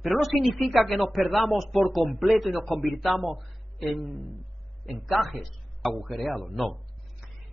Pero no significa que nos perdamos por completo y nos convirtamos en encajes agujereados, no.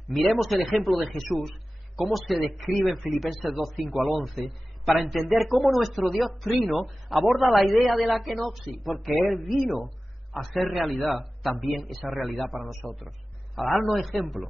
Miremos el ejemplo de Jesús, cómo se describe en Filipenses 2, 5 al 11, para entender cómo nuestro Dios trino aborda la idea de la kenosis, porque Él vino hacer realidad también esa realidad para nosotros, a darnos ejemplo.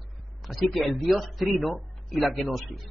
Así que el Dios trino y la kenosis,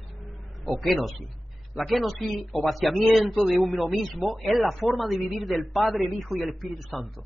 o kenosis. La kenosis, o vaciamiento de uno mismo, es la forma de vivir del Padre, el Hijo y el Espíritu Santo.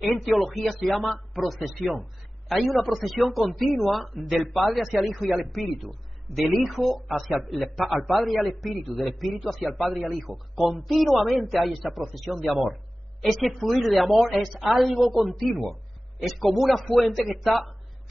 En teología se llama procesión. Hay una procesión continua del Padre hacia el Hijo y al Espíritu del Hijo hacia el, al Padre y al Espíritu, del Espíritu hacia el Padre y al Hijo. Continuamente hay esa procesión de amor. Ese fluir de amor es algo continuo. Es como una fuente que está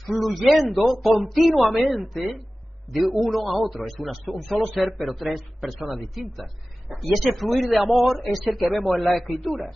fluyendo continuamente de uno a otro. Es un solo ser, pero tres personas distintas. Y ese fluir de amor es el que vemos en las Escrituras.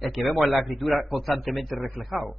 El que vemos en la Escritura constantemente reflejado.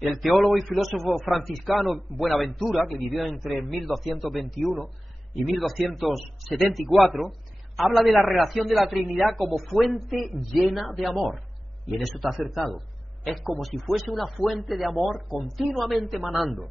El teólogo y filósofo franciscano Buenaventura, que vivió entre 1221 y 1274, habla de la relación de la Trinidad como fuente llena de amor. Y en eso está acertado. Es como si fuese una fuente de amor continuamente manando.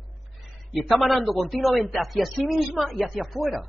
Y está manando continuamente hacia sí misma y hacia afuera.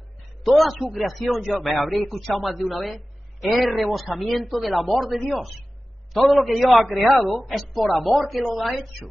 Toda su creación, yo me habréis escuchado más de una vez, es el rebosamiento del amor de Dios. Todo lo que Dios ha creado es por amor que lo ha hecho.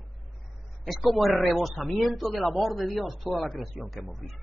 Es como el rebosamiento del amor de Dios, toda la creación que hemos visto.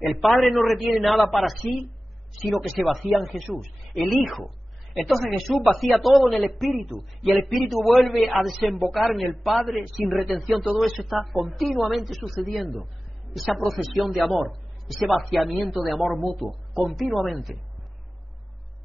El Padre no retiene nada para sí, sino que se vacía en Jesús. El Hijo. Entonces Jesús vacía todo en el Espíritu y el Espíritu vuelve a desembocar en el Padre sin retención. Todo eso está continuamente sucediendo. Esa procesión de amor, ese vaciamiento de amor mutuo, continuamente.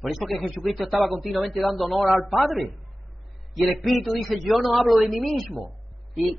Por eso que Jesucristo estaba continuamente dando honor al Padre. Y el Espíritu dice, yo no hablo de mí mismo, y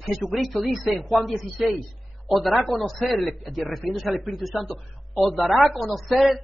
Jesucristo dice en Juan 16, os dará a conocer, refiriéndose al Espíritu Santo, os dará a conocer,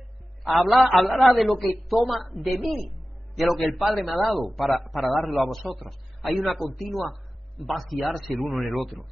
hablará de lo que toma de mí, de lo que el Padre me ha dado para, para darlo a vosotros. Hay una continua vaciarse el uno en el otro.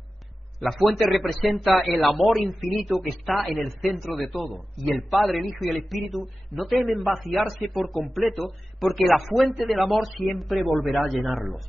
La fuente representa el amor infinito que está en el centro de todo. Y el Padre, el Hijo y el Espíritu no temen vaciarse por completo porque la fuente del amor siempre volverá a llenarlos.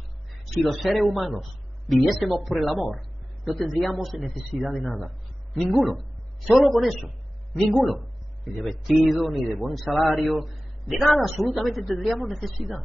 Si los seres humanos viviésemos por el amor, no tendríamos necesidad de nada. Ninguno. Solo con eso. Ninguno. Ni de vestido, ni de buen salario, de nada, absolutamente tendríamos necesidad.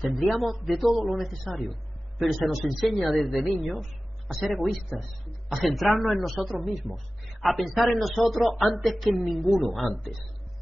Tendríamos de todo lo necesario. Pero se nos enseña desde niños a ser egoístas, a centrarnos en nosotros mismos, a pensar en nosotros antes que en ninguno antes.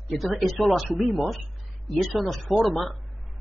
Y entonces eso lo asumimos y eso nos forma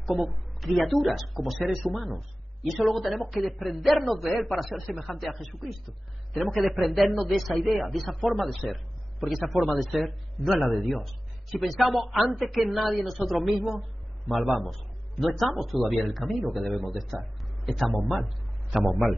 como criaturas, como seres humanos. Y eso luego tenemos que desprendernos de él para ser semejante a Jesucristo. Tenemos que desprendernos de esa idea, de esa forma de ser, porque esa forma de ser no es la de Dios. Si pensamos antes que nadie nosotros mismos, mal vamos. No estamos todavía en el camino que debemos de estar. Estamos mal, estamos mal.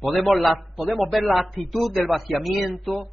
Podemos, podemos ver la actitud del vaciamiento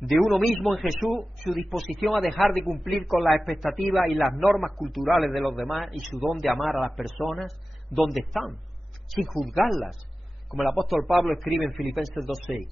de uno mismo en Jesús, su disposición a dejar de cumplir con las expectativas y las normas culturales de los demás y su don de amar a las personas donde están, sin juzgarlas, como el apóstol Pablo escribe en Filipenses 2.6.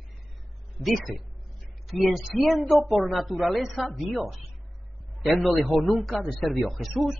Dice, quien siendo por naturaleza Dios, Él no dejó nunca de ser Dios. Jesús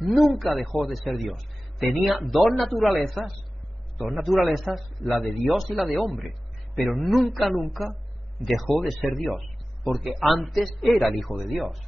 nunca dejó de ser Dios. Tenía dos naturalezas, dos naturalezas, la de Dios y la de hombre, pero nunca, nunca dejó de ser Dios, porque antes era el Hijo de Dios,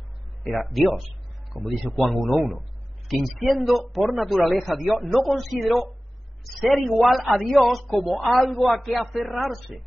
era Dios, como dice Juan 1.1 quien siendo por naturaleza Dios, no consideró ser igual a Dios como algo a que aferrarse.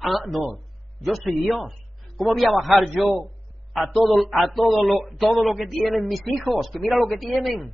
Ah, no, yo soy Dios. ¿Cómo voy a bajar yo a todo, a todo lo, todo lo que tienen mis hijos? Que mira lo que tienen.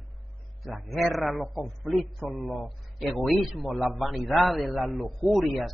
Las guerras, los conflictos, los egoísmos, las vanidades, las lujurias,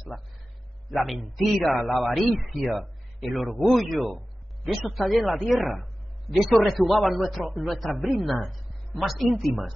la, mentira, la avaricia, el orgullo. De eso está llena la tierra. De eso rezumaban nuestras brinas más íntimas.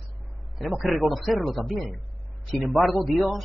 Tenemos que reconocerlo también. Sin embargo, Dios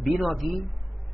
vino aquí,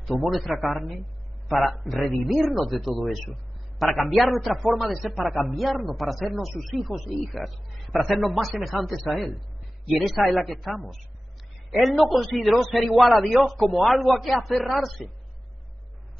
tomó nuestra carne para redimirnos de todo eso, para cambiar nuestra forma de ser, para cambiarnos, para hacernos sus hijos e hijas, para hacernos más semejantes a Él. Y en esa es la que estamos. Él no consideró ser igual a Dios como algo a que aferrarse.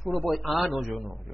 Uno puede, ah, no, yo no, yo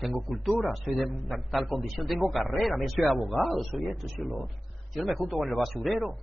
tengo cultura, soy de tal condición, tengo carrera, me soy abogado, soy esto, soy lo otro. Yo no me junto con el basurero,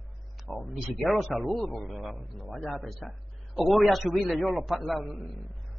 o ni siquiera lo saludo, porque no vaya a pensar. ¿O cómo voy a subirle yo los,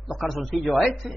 los calzoncillos a este?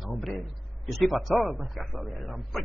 No, hombre, yo soy pastor,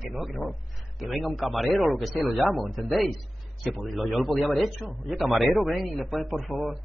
que no, que no, que venga un camarero o lo que sea, lo llamo, ¿entendéis? Se yo lo podía haber hecho. Oye, camarero, ven y le puedes, por favor,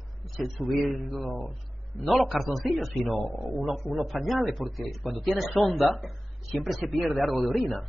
subir los, no los cartoncillos, sino unos, unos pañales, porque cuando tienes sonda siempre se pierde algo de orina.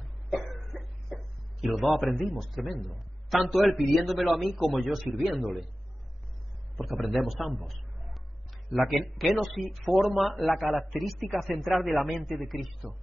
Y los dos aprendimos, tremendo. Tanto él pidiéndomelo a mí como yo sirviéndole. Porque aprendemos ambos. La nos forma la característica central de la mente de Cristo.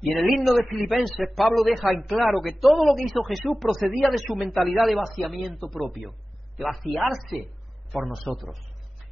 Y en el himno de Filipenses, Pablo deja en claro que todo lo que hizo Jesús procedía de su mentalidad de vaciamiento propio, de vaciarse por nosotros.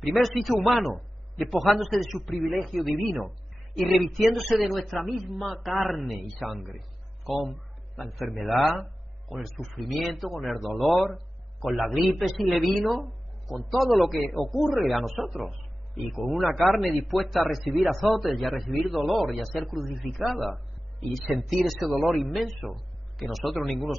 Primero se hizo humano, despojándose de su privilegio divino y revistiéndose de nuestra misma carne y sangre, con la enfermedad, con el sufrimiento, con el dolor, con la gripe si le vino, con todo lo que ocurre a nosotros, y con una carne dispuesta a recibir azotes y a recibir dolor y a ser crucificada y sentir ese dolor inmenso, que nosotros ninguno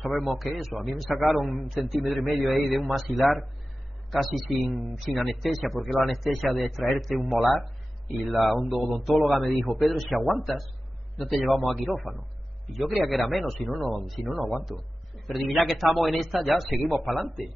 sabemos qué es eso. A mí me sacaron un centímetro y medio ahí de un maxilar casi sin, sin anestesia, porque la anestesia de extraerte un molar, y la odontóloga me dijo, Pedro, si aguantas, no te llevamos a quirófano. Y yo creía que era menos, si no, no, si no, no aguanto. Pero digo, ya que estamos en esta, ya seguimos para adelante.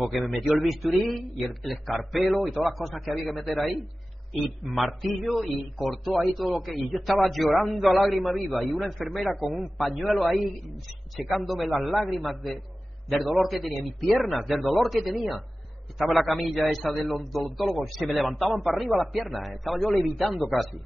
Porque me metió el bisturí y el, escarpelo y todas las cosas que había que meter ahí, y martillo, y cortó ahí todo lo que. Y yo estaba llorando a lágrima viva, y una enfermera con un pañuelo ahí secándome las lágrimas de, del dolor que tenía, mis piernas, del dolor que tenía estaba la camilla esa del odontólogo, se me levantaban para arriba las piernas, estaba yo levitando casi,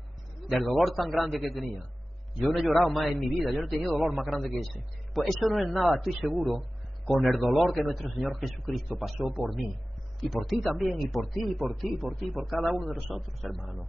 del dolor tan grande que tenía. Yo no he llorado más en mi vida, yo no he tenido dolor más grande que ese. Pues eso no es nada, estoy seguro, con el dolor que nuestro Señor Jesucristo pasó por mí, y por ti también, y por ti, y por ti, y por ti, y por cada uno de nosotros, hermano.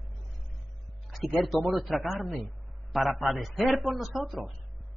Así que Él tomó nuestra carne para padecer por nosotros,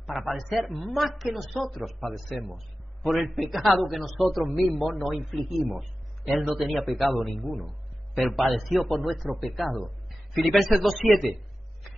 para padecer más que nosotros padecemos, por el pecado que nosotros mismos nos infligimos. Él no tenía pecado ninguno, pero padeció por nuestro pecado. Filipenses 2.7.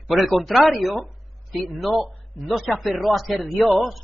Por el contrario, no, no se aferró a ser Dios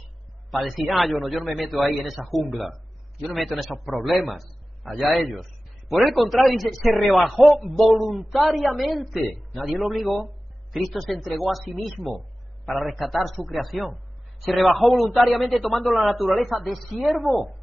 para decir, ah, yo no, yo no me meto ahí en esa jungla, yo no me meto en esos problemas, allá ellos. Por el contrario, dice, se rebajó voluntariamente, nadie lo obligó, Cristo se entregó a sí mismo para rescatar su creación. Se rebajó voluntariamente tomando la naturaleza de siervo,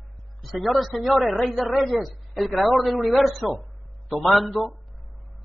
Señor de señores, Rey de reyes, el creador del universo, tomando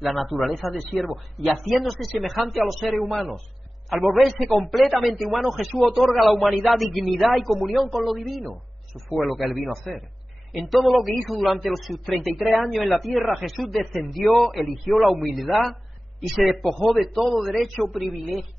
la naturaleza de siervo y haciéndose semejante a los seres humanos. Al volverse completamente humano, Jesús otorga a la humanidad dignidad y comunión con lo divino. Eso fue lo que él vino a hacer. En todo lo que hizo durante sus 33 años en la tierra, Jesús descendió, eligió la humildad y se despojó de todo derecho privilegio.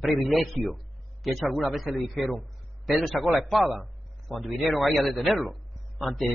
privilegio. De hecho, algunas veces le dijeron, Pedro sacó la espada cuando vinieron ahí a detenerlo ante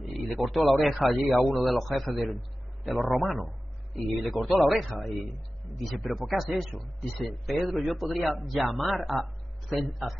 y le cortó la oreja allí a uno de los jefes de los romanos y le cortó la oreja y dice pero por qué hace eso dice Pedro yo podría llamar a,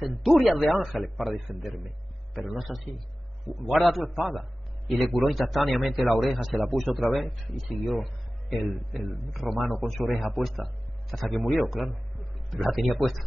centurias de ángeles para defenderme pero no es así. Guarda tu espada. Y le curó instantáneamente la oreja se la puso otra vez y siguió el, el romano con su oreja puesta hasta que murió claro pero la tenía puesta.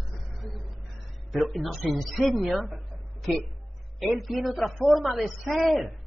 Pero nos enseña que él tiene otra forma de ser,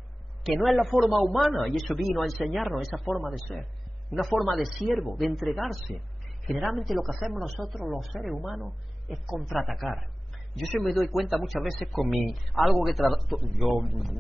que no es la forma humana, y eso vino a enseñarnos esa forma de ser, una forma de siervo, de entregarse. Generalmente lo que hacemos nosotros, los seres humanos, es contraatacar. Yo sí me doy cuenta muchas veces con mi algo que yo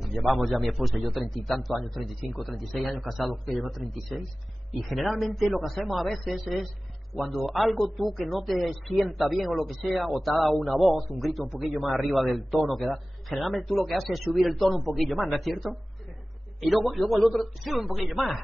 llevamos ya mi esposa y yo treinta y tantos años, treinta y cinco, treinta y seis años casados, que lleva treinta y seis, y generalmente lo que hacemos a veces es cuando algo tú que no te sienta bien o lo que sea, o te da una voz, un grito un poquillo más arriba del tono que da, generalmente tú lo que haces es subir el tono un poquillo más, ¿no es cierto? Y luego, luego el otro sube un poquillo más,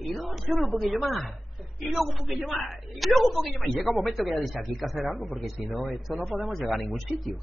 y luego un poquillo más, y luego un poquillo más, y luego un poquillo más. Y llega un momento que ya dice, aquí hay que hacer algo, porque si no, esto no podemos llegar a ningún sitio.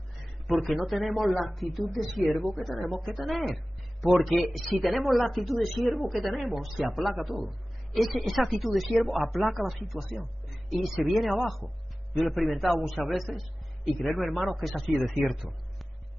Porque no tenemos la actitud de siervo que tenemos que tener. Porque si tenemos la actitud de siervo que tenemos, se aplaca todo esa actitud de siervo aplaca la situación y se viene abajo. Yo lo he experimentado muchas veces y creerme, hermanos, que es así de cierto.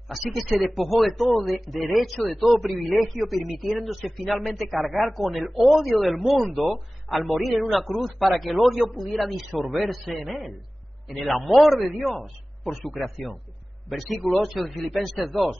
Así que se despojó de todo derecho, de todo privilegio, permitiéndose finalmente cargar con el odio del mundo al morir en una cruz para que el odio pudiera disolverse en él, en el amor de Dios por su creación. Versículo 8 de Filipenses 2.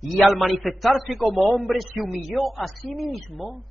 Y al manifestarse como hombre se humilló a sí mismo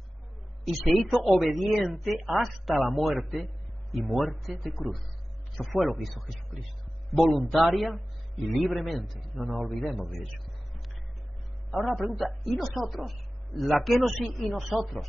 y se hizo obediente hasta la muerte y muerte de cruz. Eso fue lo que hizo Jesucristo. Voluntaria y libremente. No nos olvidemos de ello. ahora la pregunta, ¿y nosotros? La que nos y nosotros.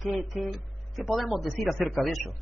¿Qué, qué, ¿Qué podemos decir acerca de eso?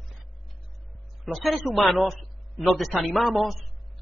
Los seres humanos nos desanimamos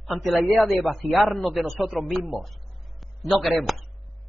ante la idea de vaciarnos de nosotros mismos. No queremos.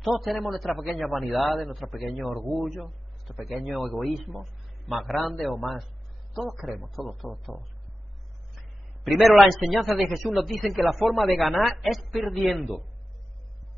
Todos tenemos nuestras pequeñas vanidades, nuestros pequeños orgullos, nuestros pequeños egoísmos, más grandes o más. Todos queremos, todos, todos, todos. Primero, las enseñanzas de Jesús nos dicen que la forma de ganar es perdiendo.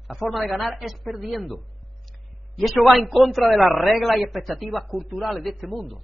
La forma de ganar es perdiendo. Y eso va en contra de las reglas y expectativas culturales de este mundo.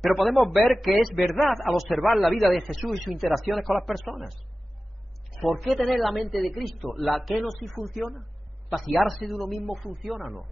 Pero podemos ver que es verdad al observar la vida de Jesús y sus interacciones con las personas. ¿Por qué tener la mente de Cristo? ¿La que no sí funciona? ¿Vaciarse de uno mismo funciona o no?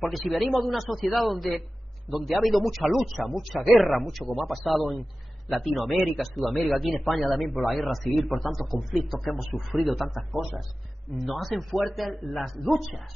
Porque si venimos de una sociedad donde, donde ha habido mucha lucha, mucha guerra, mucho como ha pasado en Latinoamérica, Sudamérica, aquí en España también por la guerra civil, por tantos conflictos que hemos sufrido, tantas cosas, nos hacen fuertes las luchas.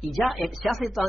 Y ya eh, se hace tan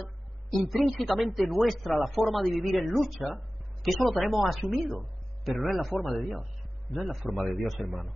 intrínsecamente nuestra la forma de vivir en lucha que eso lo tenemos asumido. Pero no es la forma de Dios. No es la forma de Dios, hermano.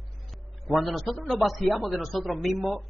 Cuando nosotros nos vaciamos de nosotros mismos,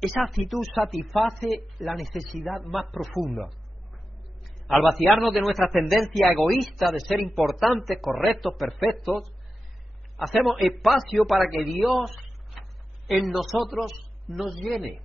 esa actitud satisface la necesidad más profunda. Al vaciarnos de nuestra tendencia egoísta de ser importantes, correctos, perfectos, hacemos espacio para que Dios en nosotros nos llene.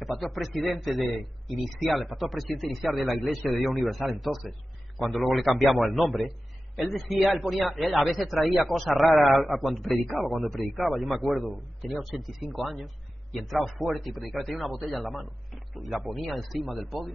El pastor presidente de inicial, el pastor presidente inicial de la Iglesia de Dios Universal entonces, cuando luego le cambiamos el nombre, él decía, él ponía, él a veces traía cosas raras a, cuando predicaba, cuando predicaba, yo me acuerdo, tenía 85 años y entraba fuerte y predicaba, tenía una botella en la mano y la ponía encima del podio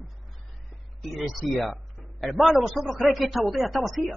y decía, hermano, vosotros creéis que esta botella está vacía,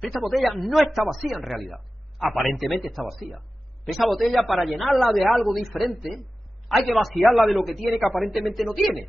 pero esta botella no está vacía en realidad, aparentemente está vacía. Esa botella para llenarla de algo diferente hay que vaciarla de lo que tiene que aparentemente no tiene.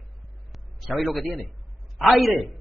¿Sabéis lo que tiene? Aire.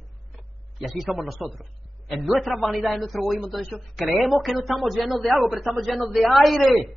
Y así somos nosotros en nuestras vanidades, en nuestro egoísmo, todo eso, creemos que no estamos llenos de algo, pero estamos llenos de aire.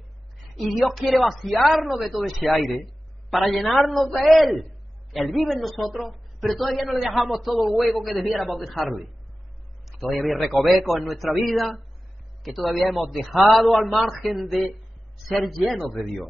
Y Dios quiere vaciarnos de todo ese aire para llenarnos de Él. Él vive en nosotros, pero todavía no le dejamos todo el hueco que debiéramos dejarle. Todavía hay recovecos en nuestra vida que todavía hemos dejado al margen de ser llenos de Dios.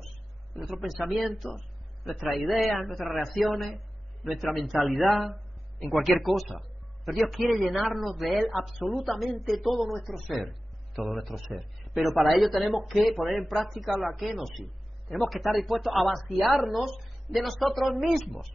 Nuestros pensamientos, nuestras ideas, nuestras reacciones, nuestra mentalidad, en cualquier cosa. Pero Dios quiere llenarnos de Él absolutamente todo nuestro ser, todo nuestro ser. Pero para ello tenemos que poner en práctica la kenosis. Tenemos que estar dispuestos a vaciarnos de nosotros mismos.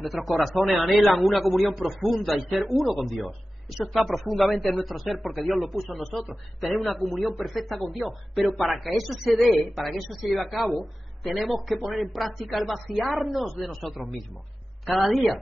Nuestros corazones anhelan una comunión profunda y ser uno con Dios. Eso está profundamente en nuestro ser porque Dios lo puso en nosotros. Tener una comunión perfecta con Dios. Pero para que eso se dé, para que eso se lleve a cabo, tenemos que poner en práctica el vaciarnos de nosotros mismos. Cada día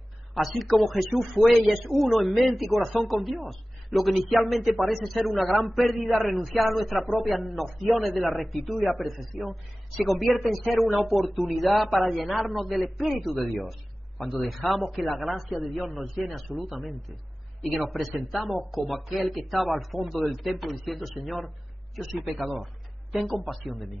así como Jesús fue y es uno en mente y corazón con Dios. Lo que inicialmente parece ser una gran pérdida, renunciar a nuestras propias nociones de la rectitud y la perfección, se convierte en ser una oportunidad para llenarnos del Espíritu de Dios. Cuando dejamos que la gracia de Dios nos llene absolutamente y que nos presentamos como aquel que estaba al fondo del templo diciendo, Señor, yo soy pecador, ten compasión de mí.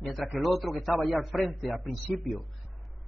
Mientras que el otro que estaba allá al frente, al principio,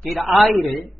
que era aire,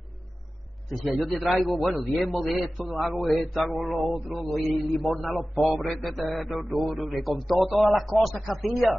Decía, yo te traigo, bueno, diezmo de esto, hago esto, hago lo otro, doy limosna a los pobres, le contó todas las cosas que hacía.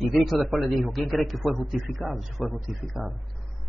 Y Cristo después le dijo, ¿quién crees que fue justificado? Se fue justificado.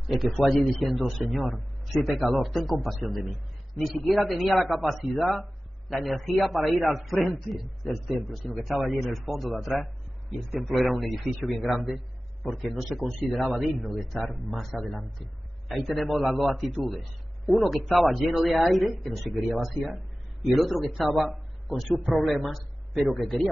El que fue allí diciendo, Señor, soy pecador, ten compasión de mí. Ni siquiera tenía la capacidad, la energía para ir al frente del templo, sino que estaba allí en el fondo de atrás y el templo era un edificio bien grande porque no se consideraba digno de estar más adelante. Ahí tenemos las dos actitudes uno que estaba lleno de aire, que no se quería vaciar, y el otro que estaba con sus problemas, pero que quería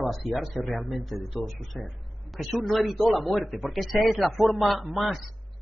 vaciarse realmente de todo su ser. Jesús no evitó la muerte, porque esa es la forma más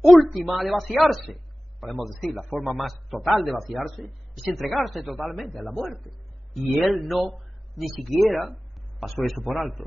última de vaciarse. Podemos decir, la forma más total de vaciarse es entregarse totalmente a la muerte. Y Él no ni siquiera pasó eso por alto,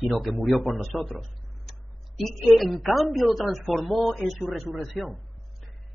sino que murió por nosotros. Y en cambio lo transformó en su resurrección.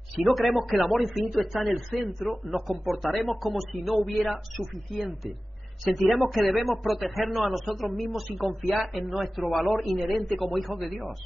Si no creemos que el amor infinito está en el centro, nos comportaremos como si no hubiera suficiente. Sentiremos que debemos protegernos a nosotros mismos sin confiar en nuestro valor inherente como hijos de Dios.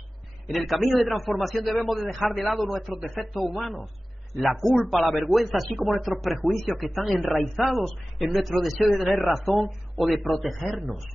En el camino de transformación debemos de dejar de lado nuestros defectos humanos, la culpa, la vergüenza, así como nuestros prejuicios que están enraizados en nuestro deseo de tener razón o de protegernos.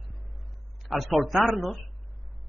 Al soltarnos,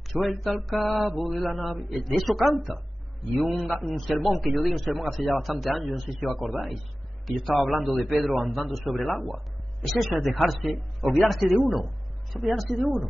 suelta al cabo de la nave. De eso canta Y un, sermón que yo di, un sermón hace ya bastante años, no sé si os acordáis, que yo estaba hablando de Pedro andando sobre el agua. Es eso, es dejarse, olvidarse de uno, es olvidarse de uno.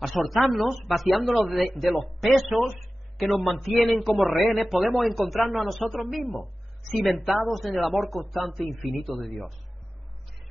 Asortarnos, vaciándonos de, de los pesos que nos mantienen como rehenes, podemos encontrarnos a nosotros mismos, cimentados en el amor constante e infinito de Dios.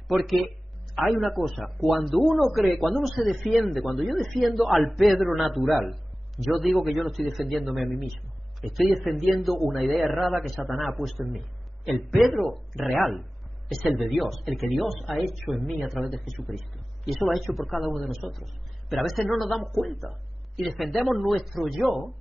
Porque hay una cosa, cuando uno cree, cuando uno se defiende, cuando yo defiendo al Pedro natural, yo digo que yo no estoy defendiéndome a mí mismo. Estoy defendiendo una idea errada que Satanás ha puesto en mí. El Pedro real es el de Dios, el que Dios ha hecho en mí a través de Jesucristo. Y eso lo ha hecho por cada uno de nosotros. Pero a veces no nos damos cuenta y defendemos nuestro yo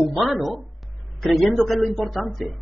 humano creyendo que es lo importante.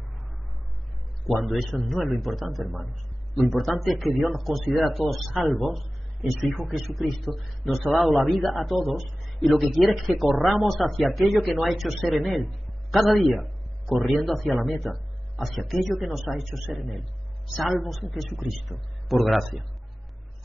Cuando eso no es lo importante, hermanos. Lo importante es que Dios nos considera a todos salvos en su Hijo Jesucristo, nos ha dado la vida a todos y lo que quiere es que corramos hacia aquello que nos ha hecho ser en Él, cada día, corriendo hacia la meta, hacia aquello que nos ha hecho ser en Él, salvos en Jesucristo, por gracia.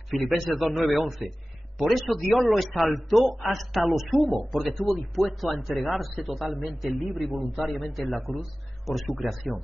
Filipenses 2, 9, 11. Por eso Dios lo exaltó hasta lo sumo, porque estuvo dispuesto a entregarse totalmente, libre y voluntariamente en la cruz por su creación.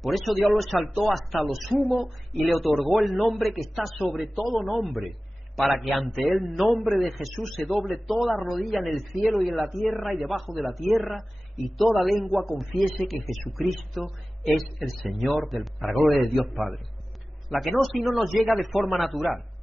Por eso Dios lo exaltó hasta lo sumo y le otorgó el nombre que está sobre todo nombre, para que ante el nombre de Jesús se doble toda rodilla en el cielo y en la tierra y debajo de la tierra, y toda lengua confiese que Jesucristo es el Señor del, para gloria de Dios Padre. La que no si no nos llega de forma natural,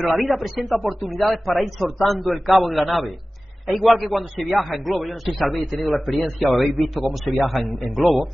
pero la vida presenta oportunidades para ir soltando el cabo de la nave. Es igual que cuando se viaja en globo. Yo no sé si habéis tenido la experiencia o habéis visto cómo se viaja en, globo,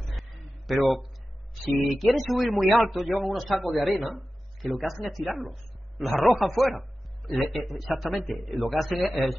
pero si quieren subir muy alto, llevan unos sacos de arena que lo que hacen es tirarlos, los arrojan fuera. Eh, exactamente, lo que hacen es,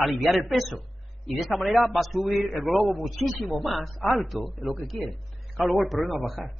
aliviar el peso. Y de esa manera va a subir el globo muchísimo más alto de lo que quiere. Claro, luego el problema es bajar.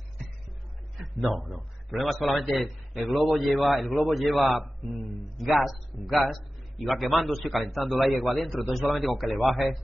no, no. El problema es solamente el globo lleva, el globo lleva mm, gas, un gas, y va quemándose, calentando el aire que va adentro. Entonces solamente con que le bajes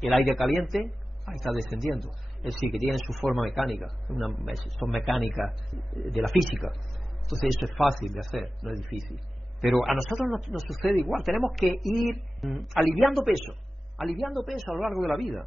el aire caliente, ahí está descendiendo. Es decir, que tiene su forma mecánica, una, son mecánicas de la física. Entonces eso es fácil de hacer, no es difícil. Pero a nosotros nos, sucede igual, tenemos que ir mm, aliviando peso, aliviando peso a lo largo de la vida.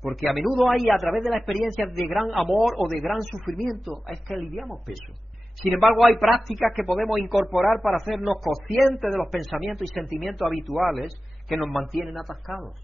Porque a menudo hay, a través de las experiencias de gran amor o de gran sufrimiento, es que aliviamos peso. Sin embargo, hay prácticas que podemos incorporar para hacernos conscientes de los pensamientos y sentimientos habituales que nos mantienen atascados.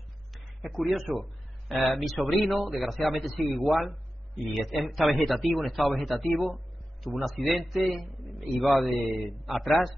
Es curioso, eh, mi sobrino, desgraciadamente, sigue igual y está vegetativo, en estado vegetativo. Tuvo un accidente, iba de atrás,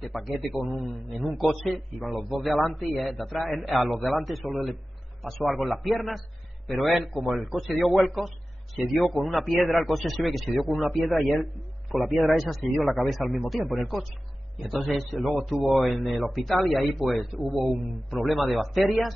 de paquete con un, en un coche, iban los dos de adelante y de atrás. A los de adelante solo le pasó algo en las piernas, pero él, como el coche dio vuelcos, se dio con una piedra, el coche se ve que se dio con una piedra y él con la piedra esa se dio la cabeza al mismo tiempo en el coche. Y entonces luego estuvo en el hospital y ahí pues hubo un problema de bacterias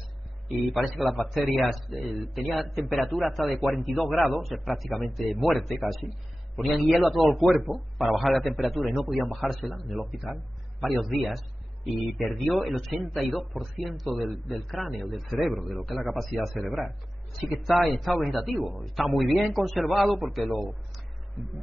y parece que las bacterias eh, tenían temperatura hasta de 42 grados, es prácticamente muerte casi. Ponían hielo a todo el cuerpo para bajar la temperatura y no podían bajársela en el hospital varios días y perdió el 82% del, del cráneo, del cerebro, de lo que es la capacidad cerebral. Así que está en estado vegetativo, está muy bien conservado porque lo,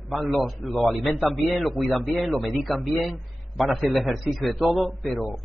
van los, lo alimentan bien, lo cuidan bien, lo medican bien, van a hacer el ejercicio de todo, pero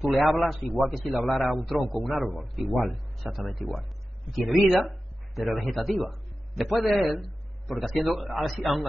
Tú le hablas igual que si le hablara a un tronco, un árbol, igual, exactamente igual. Tiene vida, pero es vegetativa. Después de él, porque haciendo,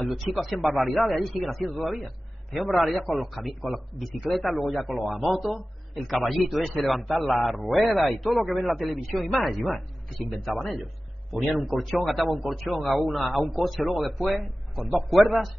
los chicos hacen barbaridades, allí siguen haciendo todavía. Hacían barbaridades con, los con las bicicletas, luego ya con los motos, el caballito ese levantar la rueda y todo lo que ven en la televisión y más y más, que se inventaban ellos. Ponían un colchón, ataban un colchón a, una, a un coche luego después, con dos cuerdas,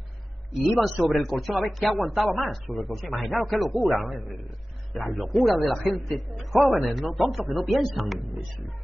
y iban sobre el colchón a ver qué aguantaba más sobre el colchón. Imaginaros qué locura, ¿no? las locuras de la gente jóvenes, no tontos que no piensan,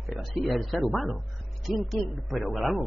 pero así es el ser humano. ¿Quién, quién? Pero claro,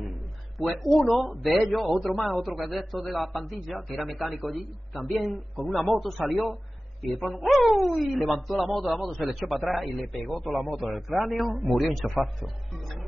pues uno de ellos, otro más, otro que de estos de la pandilla, que era mecánico allí, también con una moto salió y de pronto ¡uy! levantó la moto, la moto se le echó para atrás y le pegó toda la moto en el cráneo, murió insofacto.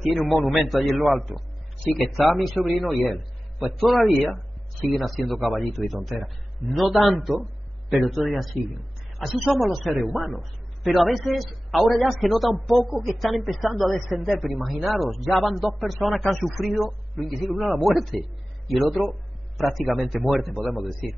Tiene un monumento allí en lo alto. Sí que está mi sobrino y él. Pues todavía siguen haciendo caballitos y tonteras. No tanto, pero todavía siguen. Así somos los seres humanos. Pero a veces, ahora ya se nota un poco que están empezando a descender, pero imaginaros, ya van dos personas que han sufrido lo invisible, uno la muerte y el otro prácticamente muerte, podemos decir.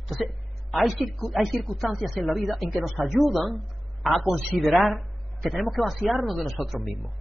Entonces, hay, hay circunstancias en la vida en que nos ayudan a considerar que tenemos que vaciarnos de nosotros mismos.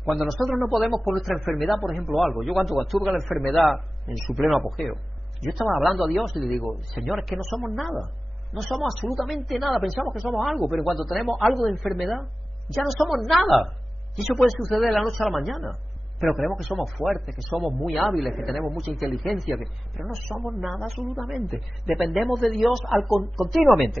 Cuando nosotros no podemos por nuestra enfermedad, por ejemplo, algo, yo cuando tuve la enfermedad en su pleno apogeo, yo estaba hablando a Dios y le digo, Señor, es que no somos nada, no somos absolutamente nada, pensamos que somos algo, pero cuando tenemos algo de enfermedad, ya no somos nada. Y eso puede suceder de la noche a la mañana. Pero creemos que somos fuertes, que somos muy hábiles, que tenemos mucha inteligencia, pero no somos nada absolutamente. Dependemos de Dios al continuamente,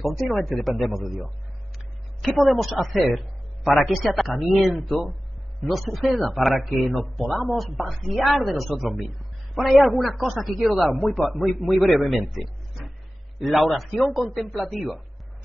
continuamente dependemos de Dios. ¿Qué podemos hacer para que ese atacamiento no suceda, para que nos podamos vaciar de nosotros mismos? Bueno, hay algunas cosas que quiero dar muy, muy, muy brevemente. La oración contemplativa.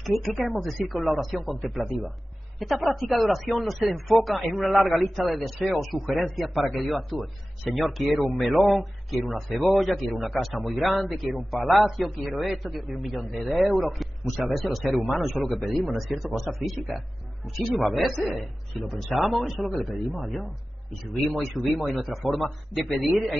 ¿Qué queremos decir con la oración contemplativa? Esta práctica de oración no se enfoca en una larga lista de deseos o sugerencias para que Dios actúe. Señor, quiero un melón, quiero una cebolla, quiero una casa muy grande, quiero un palacio, quiero esto, quiero un millón de euros. Muchas veces los seres humanos eso es lo que pedimos, ¿no es cierto? Cosas físicas. Muchísimas veces. Si lo pensamos, eso es lo que le pedimos a Dios. Y subimos y subimos y nuestra forma de pedir es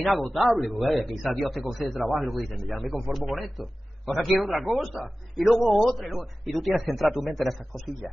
inagotable. Porque, quizás Dios te concede trabajo y luego dicen, ya me conformo con esto. Ahora quiero otra cosa. Y luego otra. Y, luego... y tú tienes que centrar tu mente en esas cosillas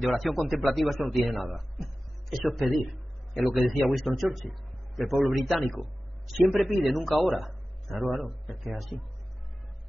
de oración contemplativa eso no tiene nada. Eso es pedir. Es lo que decía Winston Churchill, el pueblo británico. Siempre pide, nunca ora. Claro, claro, es que es así.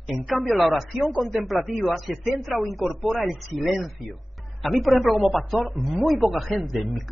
En cambio, la oración contemplativa se centra o incorpora el silencio. A mí, por ejemplo, como pastor, muy poca gente, en mis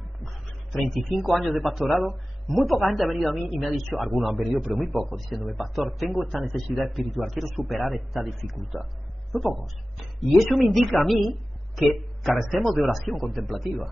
35 años de pastorado, muy poca gente ha venido a mí y me ha dicho, algunos han venido, pero muy pocos, diciéndome, pastor, tengo esta necesidad espiritual, quiero superar esta dificultad. Muy pocos. Y eso me indica a mí que carecemos de oración contemplativa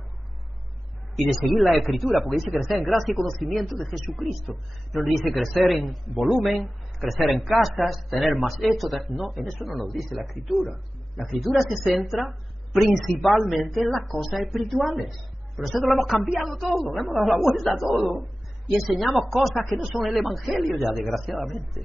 y de seguir la escritura, porque dice crecer en gracia y conocimiento de Jesucristo. No dice crecer en volumen, crecer en casas, tener más esto. No, en eso no nos dice la escritura. La escritura se centra principalmente en las cosas espirituales. Pero nosotros lo hemos cambiado todo, le hemos dado la vuelta a todo. Y enseñamos cosas que no son el Evangelio ya, desgraciadamente.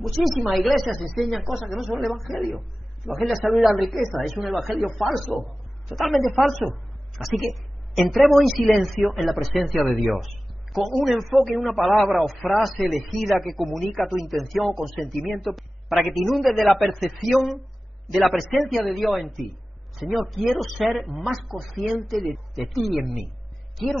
Muchísimas iglesias enseñan cosas que no son el Evangelio. El Evangelio de salud y la riqueza es un Evangelio falso, totalmente falso. Así que entremos en silencio en la presencia de Dios, con un enfoque en una palabra o frase elegida que comunica tu intención o consentimiento, para que te inundes de la percepción de la presencia de Dios en ti. Señor, quiero ser más consciente de, de ti en mí. Quiero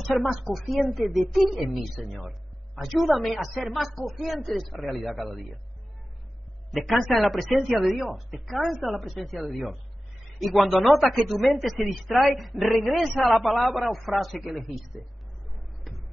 ser más consciente de ti en mí, Señor. Ayúdame a ser más consciente de esa realidad cada día. Descansa en la presencia de Dios, descansa en la presencia de Dios. Y cuando notas que tu mente se distrae, regresa a la palabra o frase que elegiste.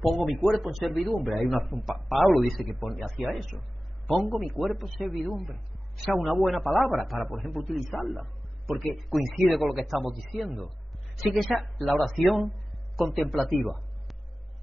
Pongo mi cuerpo en servidumbre. Hay una, Pablo dice que hacía eso. Pongo mi cuerpo en servidumbre. Esa es una buena palabra para, por ejemplo, utilizarla, porque coincide con lo que estamos diciendo. Así que esa es la oración contemplativa.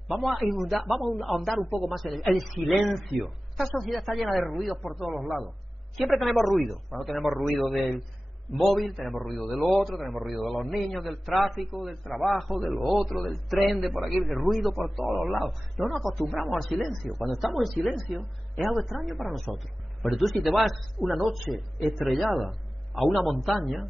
Vamos a, vamos a ahondar un poco más en el silencio. Esta sociedad está llena de ruidos por todos los lados. Siempre tenemos ruido. Cuando tenemos ruido del móvil, tenemos ruido del otro, tenemos ruido de los niños, del tráfico, del trabajo, del otro, del tren, de por aquí, el ruido por todos los lados. No nos acostumbramos al silencio. Cuando estamos en silencio es algo extraño para nosotros. Pero tú si te vas una noche estrellada a una montaña,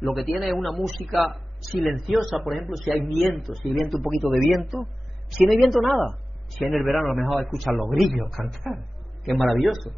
lo que tiene es una música silenciosa, por ejemplo, si hay viento, si hay viento, un poquito de viento, si no hay viento, nada. Si en el verano a lo mejor escuchas los grillos cantar, que es maravilloso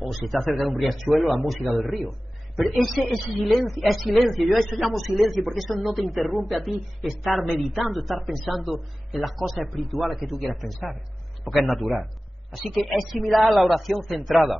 o si está cerca de un riachuelo, la música del río. Pero ese, ese silencio, es silencio, yo a eso llamo silencio porque eso no te interrumpe a ti estar meditando, estar pensando en las cosas espirituales que tú quieras pensar, porque es natural. Así que es similar a la oración centrada.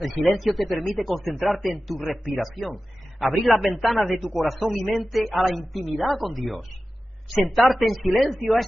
El silencio te permite concentrarte en tu respiración, abrir las ventanas de tu corazón y mente a la intimidad con Dios. Sentarte en silencio es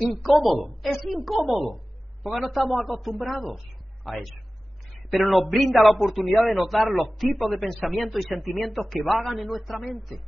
incómodo, es incómodo, porque no estamos acostumbrados a eso. Pero nos brinda la oportunidad de notar los tipos de pensamientos y sentimientos que vagan en nuestra mente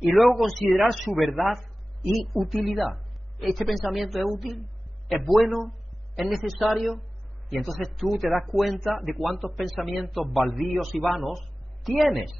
y luego considerar su verdad y utilidad. ¿Este pensamiento es útil? ¿Es bueno? ¿Es necesario? Y entonces tú te das cuenta de cuántos pensamientos baldíos y vanos tienes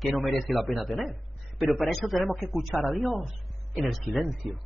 que no merece la pena tener. Pero para eso tenemos que escuchar a Dios en el silencio.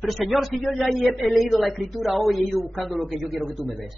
Pero Señor, si yo ya he, leído la escritura hoy he ido buscando lo que yo quiero que tú me des,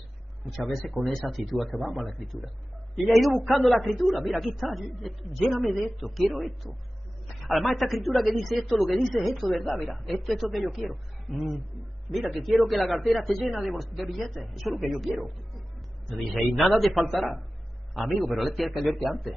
muchas veces con esa actitud es que vamos a la escritura. Y ella ha ido buscando la escritura, mira, aquí está, lléname de esto, quiero esto. Además, esta escritura que dice esto, lo que dice es esto, ¿verdad? Mira, esto, esto que yo quiero. Mm, mira, que quiero que la cartera esté llena de, billetes, eso es lo que yo quiero. Me dice, y nada te faltará. Amigo, pero le tienes que verte antes.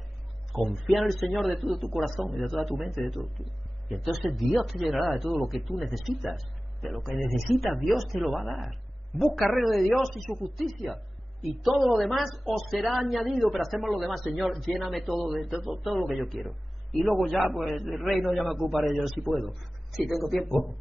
Confía en el Señor de todo tu corazón y de toda tu mente, de todo tu... Y entonces Dios te llenará de todo lo que tú necesitas De lo que necesitas, Dios te lo va a dar. Busca reino de Dios y su justicia. Y todo lo demás os será añadido, pero hacemos lo demás, Señor, lléname todo de todo, todo lo que yo quiero. Y luego ya, pues, el reino ya me ocuparé yo si puedo. Si tengo tiempo.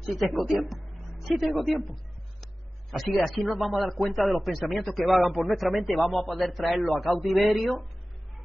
Si tengo tiempo. Si tengo tiempo. Así que así nos vamos a dar cuenta de los pensamientos que vagan por nuestra mente vamos a poder traerlo a cautiverio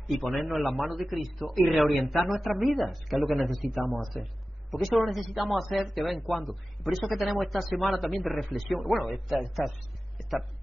y ponernos en las manos de Cristo y reorientar nuestras vidas, que es lo que necesitamos hacer. Porque eso lo necesitamos hacer de vez en cuando. Por eso es que tenemos esta semana también de reflexión, bueno, este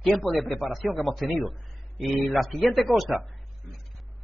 tiempo de preparación que hemos tenido. Y la siguiente cosa,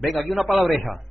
venga aquí una palabreja,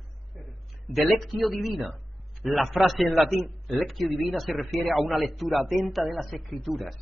de lectio divina. La frase en latín, lectio divina, se refiere a una lectura atenta de las escrituras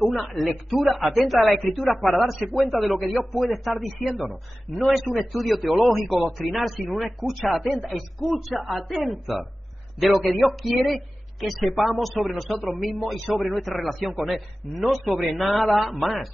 una lectura atenta de las escrituras para darse cuenta de lo que Dios puede estar diciéndonos. No es un estudio teológico, doctrinal, sino una escucha atenta, escucha atenta de lo que Dios quiere que sepamos sobre nosotros mismos y sobre nuestra relación con Él, no sobre nada más.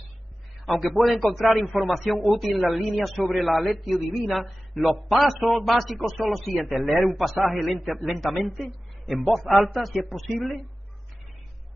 Aunque puede encontrar información útil en las líneas sobre la lectio divina, los pasos básicos son los siguientes. Leer un pasaje lentamente, en voz alta, si es posible,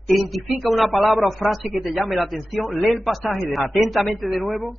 Identifica una palabra o frase que te llame la atención, lee el pasaje atentamente de nuevo,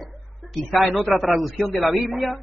quizá en otra traducción de la Biblia,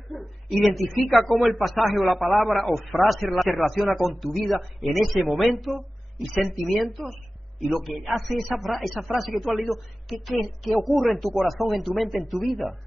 identifica cómo el pasaje o la palabra o frase se relaciona con tu vida en ese momento y sentimientos, y lo que hace esa, esa frase que tú has leído, ¿qué, qué ocurre en tu corazón, en tu mente, en tu vida?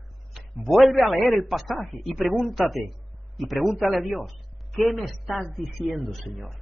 Vuelve a leer el pasaje y pregúntate, y pregúntale a Dios, ¿qué me estás diciendo, Señor?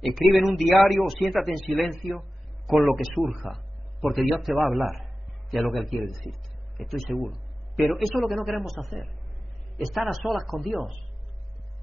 Escribe en un diario o siéntate en silencio con lo que surja, porque Dios te va a hablar de lo que Él quiere decirte, estoy seguro. Pero eso es lo que no queremos hacer. Estar a solas con Dios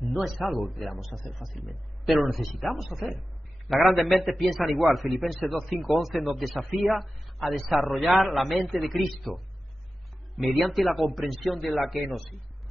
no es algo que queramos hacer fácilmente, pero lo necesitamos hacer. Las grandes mentes piensan igual. Filipenses 2, 5, 11 nos desafía a desarrollar la mente de Cristo mediante la comprensión de la nos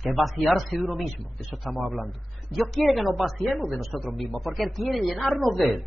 que es vaciarse de uno mismo, de eso estamos hablando. Dios quiere que nos vaciemos de nosotros mismos, porque Él quiere llenarnos de Él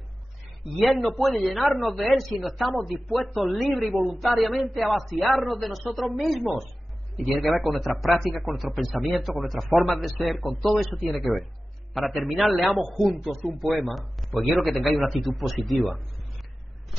y Él no puede llenarnos de Él si no estamos dispuestos libre y voluntariamente a vaciarnos de nosotros mismos. Y tiene que ver con nuestras prácticas, con nuestros pensamientos, con nuestras formas de ser, con todo eso tiene que ver. Para terminar, leamos juntos un poema, pues quiero que tengáis una actitud positiva.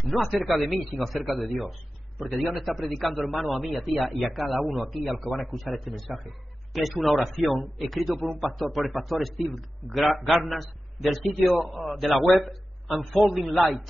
No acerca de mí, sino acerca de Dios. Porque Dios no está predicando, hermano, a mí, a ti y a cada uno aquí, a los que van a escuchar este mensaje. Es una oración escrito por un pastor, por el pastor Steve Garnas, del sitio uh, de la web unfolding light,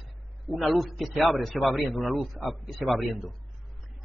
una luz que se abre, se va abriendo, una luz que se va abriendo.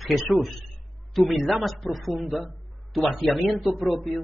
Jesús, tu humildad más profunda, tu vaciamiento propio,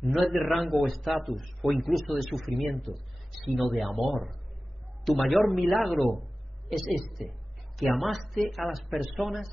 no es de rango o estatus o incluso de sufrimiento, sino de amor. Tu mayor milagro es este, que amaste a las personas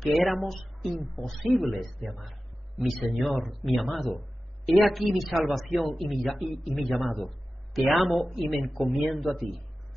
que éramos imposibles de amar. Mi Señor, mi amado, he aquí mi salvación y mi, y mi llamado. Te amo y me encomiendo a ti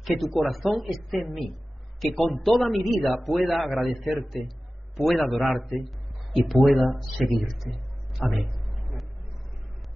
que tu corazón esté en mí, que con toda mi vida pueda agradecerte, pueda adorarte y pueda seguirte. Amén.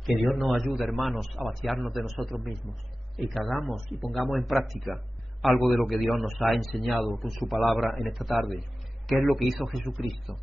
Que Dios nos ayude, hermanos, a vaciarnos de nosotros mismos y que hagamos y pongamos en práctica algo de lo que Dios nos ha enseñado con su palabra en esta tarde, que es lo que hizo Jesucristo.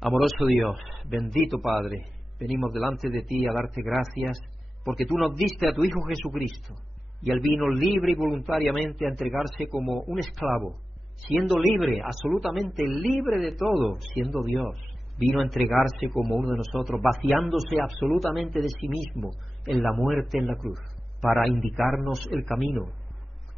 Amoroso Dios, bendito Padre, venimos delante de ti a darte gracias porque tú nos diste a tu Hijo Jesucristo y él vino libre y voluntariamente a entregarse como un esclavo, siendo libre, absolutamente libre de todo, siendo Dios. Vino a entregarse como uno de nosotros, vaciándose absolutamente de sí mismo en la muerte en la cruz, para indicarnos el camino.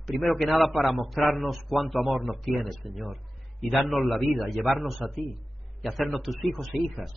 Primero que nada para mostrarnos cuánto amor nos tienes, Señor, y darnos la vida, llevarnos a ti, y hacernos tus hijos e hijas,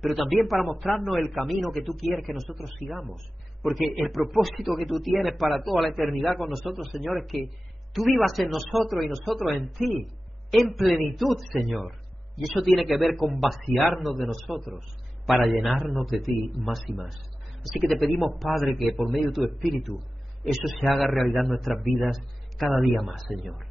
pero también para mostrarnos el camino que tú quieres que nosotros sigamos, porque el propósito que tú tienes para toda la eternidad con nosotros, Señor, es que tú vivas en nosotros y nosotros en ti, en plenitud, Señor. Y eso tiene que ver con vaciarnos de nosotros para llenarnos de ti más y más. Así que te pedimos, Padre, que por medio de tu Espíritu eso se haga realidad en nuestras vidas cada día más, Señor.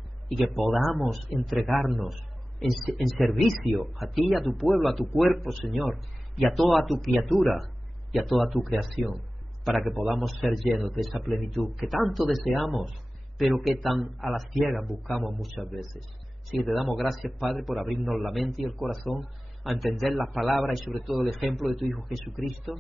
Y que podamos entregarnos en, en servicio a ti, a tu pueblo, a tu cuerpo, Señor, y a toda tu criatura y a toda tu creación para que podamos ser llenos de esa plenitud que tanto deseamos, pero que tan a las ciegas buscamos muchas veces. Así que te damos gracias, Padre, por abrirnos la mente y el corazón a entender las palabras y sobre todo el ejemplo de tu Hijo Jesucristo.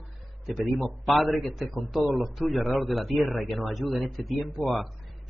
Te pedimos, Padre, que estés con todos los tuyos alrededor de la tierra y que nos ayude en este tiempo a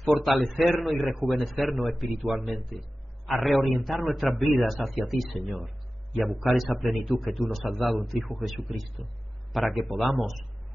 fortalecernos y rejuvenecernos espiritualmente, a reorientar nuestras vidas hacia ti, Señor, y a buscar esa plenitud que tú nos has dado en tu Hijo Jesucristo, para que podamos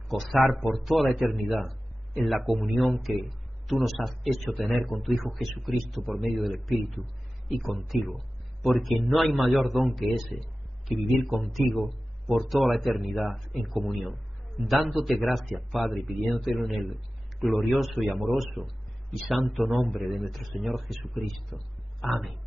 gozar por toda eternidad en la comunión que tú nos has hecho tener con tu Hijo Jesucristo por medio del Espíritu y contigo, porque no hay mayor don que ese, que vivir contigo por toda la eternidad en comunión, dándote gracias, Padre, y pidiéndotelo en el glorioso y amoroso y santo nombre de nuestro Señor Jesucristo. Amén.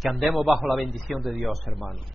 Que andemos bajo la bendición de Dios, hermanos.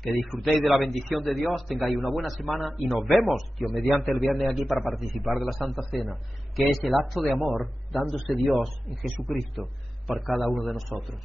Que disfrutéis de la bendición de Dios, tengáis una buena semana y nos vemos, Dios, mediante el viernes aquí para participar de la Santa Cena, que es el acto de amor dándose Dios en Jesucristo por cada uno de nosotros.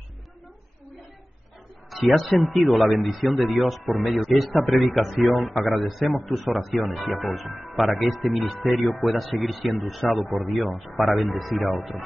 Si has sentido la bendición de Dios por medio de esta predicación, agradecemos tus oraciones y apoyo para que este ministerio pueda seguir siendo usado por Dios para bendecir a otros.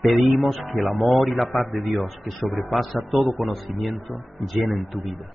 Pedimos que el amor y la paz de Dios, que sobrepasa todo conocimiento, llenen tu vida.